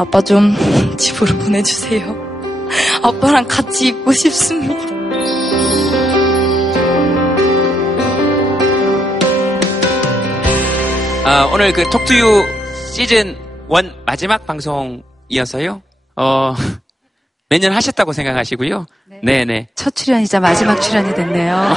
아빠 좀 집으로 보내주세요. 아빠랑 같이 있고 싶습니다. 아, 오늘 그 톡투유 시즌 1 마지막 방송이어서요. 어, 몇년 하셨다고 생각하시고요. 네, 네. 첫 출연이자 마지막 출연이 됐네요.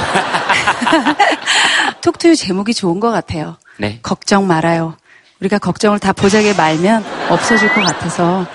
톡투유 제목이 좋은 것 같아요. 네. 걱정 말아요. 우리가 걱정을 다 보자기에 말면 없어질 것 같아서,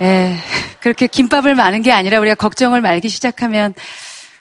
예, 그렇게 김밥을 마는 게 아니라 우리가 걱정을 말기 시작하면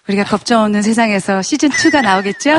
우리가 걱정 없는 세상에서 시즌 2가 나오겠죠?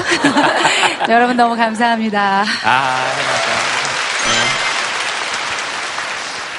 여러분 너무 감사합니다. 아,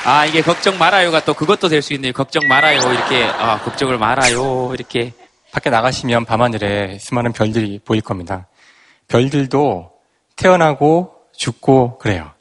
네. 아, 이게 걱정 말아요가 또 그것도 될 수 있네요. 걱정 말아요. 이렇게, 아, 걱정을 말아요. 이렇게. 밖에 나가시면 밤하늘에 수많은 별들이 보일 겁니다. 별들도 태어나고 죽고 그래요.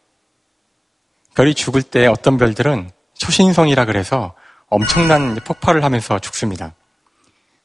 별이 죽을 때 어떤 별들은 초신성이라 그래서 엄청난 폭발을 하면서 죽습니다.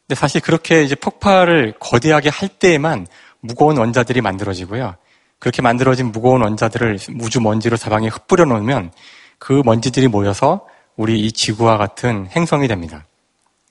근데 사실 그렇게 이제 폭발을 거대하게 할 때에만 무거운 원자들이 만들어지고요. 그렇게 만들어진 무거운 원자들을 우주 먼지로 사방에 흩뿌려 놓으면 그 먼지들이 모여서 우리 이 지구와 같은 행성이 됩니다.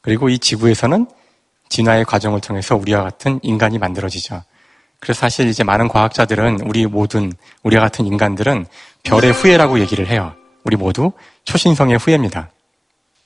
그리고 이 지구에서는 진화의 과정을 통해서 우리와 같은 인간이 만들어지죠. 그래서 사실 이제 많은 과학자들은 우리 모든 우리와 같은 인간들은 별의 후예라고 얘기를 해요. 우리 모두 초신성의 후예입니다.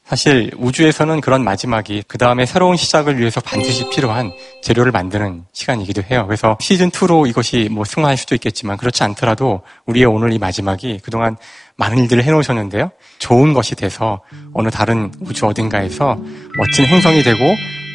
사실 우주에서는 그런 마지막이 그 다음에 새로운 시작을 위해서 반드시 필요한 재료를 만드는 시간이기도 해요. 그래서 시즌 2로 이것이 뭐 승화할 수도 있겠지만 그렇지 않더라도 우리의 오늘 이 마지막이 그동안 많은 일들을 해놓으셨는데요. 좋은 것이 돼서 어느 다른 우주 어딘가에서 멋진 행성이 되고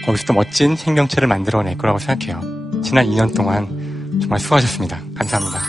거기서 또 멋진 생명체를 만들어낼 거라고 생각해요. 지난 2년 동안 정말 수고하셨습니다. 감사합니다.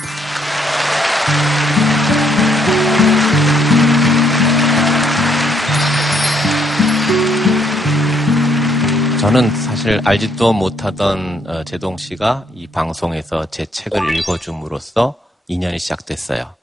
저는 사실 알지도 못하던 어, 제동 씨가 이 방송에서 제 책을 읽어줌으로써 인연이 시작됐어요.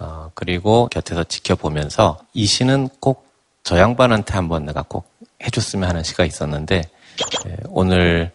어, 그리고 곁에서 지켜보면서 이 시는 꼭 저 양반한테 한번 내가 꼭 해줬으면 하는 시가 있었는데 예, 오늘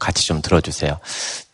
같이 좀 들어주세요.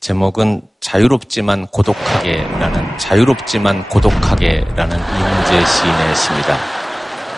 제목은 자유롭지만 고독하게라는 자유롭지만 고독하게라는 이문재 시인의 시입니다.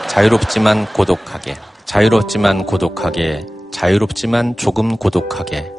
자유롭지만 고독하게, 자유롭지만 고독하게, 자유롭지만 조금 고독하게,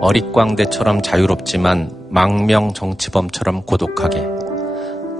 어릿광대처럼 자유롭지만 망명 정치범처럼 고독하게,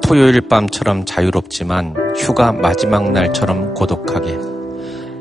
토요일 밤처럼 자유롭지만 휴가 마지막 날처럼 고독하게,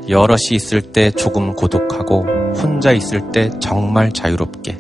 여럿이 있을 때 조금 고독하고 혼자 있을 때 정말 자유롭게,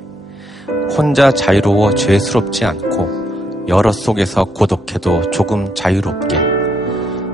혼자 자유로워 죄스럽지 않고 여럿 속에서 고독해도 조금 자유롭게,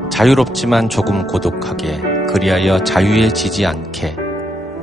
자유롭지만 조금 고독하게, 그리하여 자유에 지지 않게,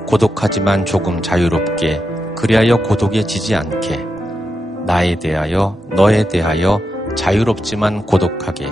고독하지만 조금 자유롭게, 그리하여 고독에 지지 않게, 나에 대하여, 너에 대하여 자유롭지만 고독하게,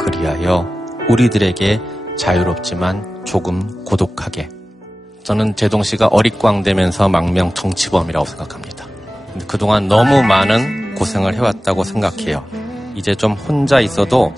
그리하여 우리들에게 자유롭지만 조금 고독하게. 저는 제동 씨가 어릿광대면서 망명 정치범이라고 생각합니다. 그동안 너무 많은 고생을 해왔다고 생각해요. 이제 좀 혼자 있어도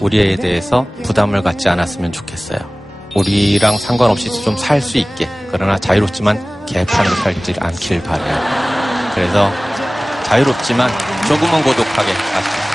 우리에 대해서 부담을 갖지 않았으면 좋겠어요. 우리랑 상관없이 좀 살 수 있게. 그러나 자유롭지만 개판으로 살지 않길 바래요. 그래서 자유롭지만 조금은 고독하게. 소중했던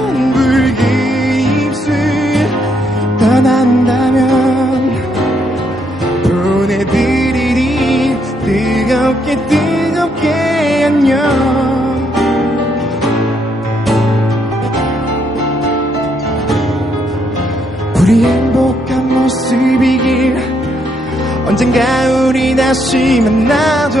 다시 만나도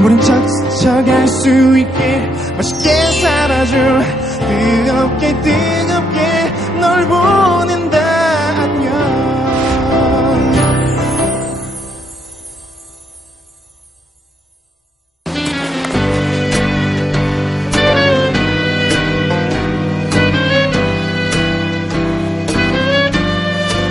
모른 척 스쳐갈 수 있게 맛있게 살아줘. 뜨겁게 뜨겁게 널 보낸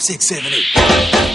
five, six, seven, eight.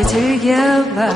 함께 즐겨봐.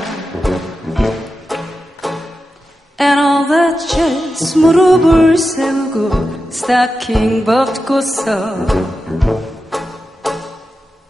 And all that jazz 무릎을 세우고 스타킹 벗고서.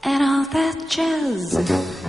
And all that jazz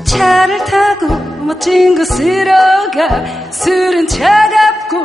차를 타고 멋진 곳으로 가. 술은 차갑고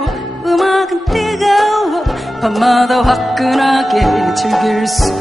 음악은 뜨거워. 밤마다 화끈하게 즐길 수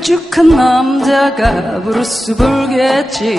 걸쭉한 남자가 브루스 불겠지.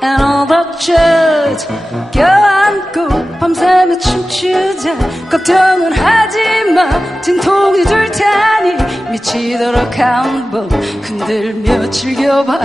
And all that jazz 껴안고 밤새며 춤추자. 걱정은 하지마. 진통이 들 테니 미치도록 한 번 흔들며 즐겨봐.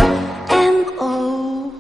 And all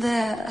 that